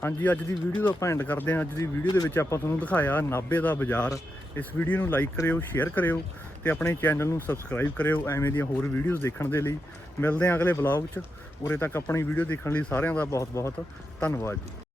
ਹਾਂਜੀ, ਅੱਜ ਦੀ ਵੀਡੀਓ ਦਾ ਆਪਾਂ ਐਂਡ ਕਰਦੇ ਹਾਂ। ਅੱਜ ਦੀ ਵੀਡੀਓ ਦੇ ਵਿੱਚ ਆਪਾਂ ਤੁਹਾਨੂੰ ਦਿਖਾਇਆ ਨਾਭੇ ਦਾ ਬਾਜ਼ਾਰ। ਇਸ ਵੀਡੀਓ ਨੂੰ ਲਾਈਕ ਕਰਿਓ ਸ਼ੇਅਰ ਕਰਿਓ ਤੇ ਆਪਣੇ ਚੈਨਲ ਨੂੰ ਸਬਸਕ੍ਰਾਈਬ ਕਰਿਓ ਐਵੇਂ ਦੀਆਂ ਹੋਰ ਵੀਡੀਓਜ਼ ਦੇਖਣ ਦੇ ਲਈ। ਮਿਲਦੇ ਹਾਂ ਅਗਲੇ ਵਲੌਗ 'ਚ। ਉਰੇ ਤੱਕ ਆਪਣੀ ਵੀਡੀਓ ਦੇਖਣ ਲਈ ਸਾਰਿਆਂ ਦਾ ਬਹੁਤ ਬਹੁਤ ਧੰਨਵਾਦ ਜੀ।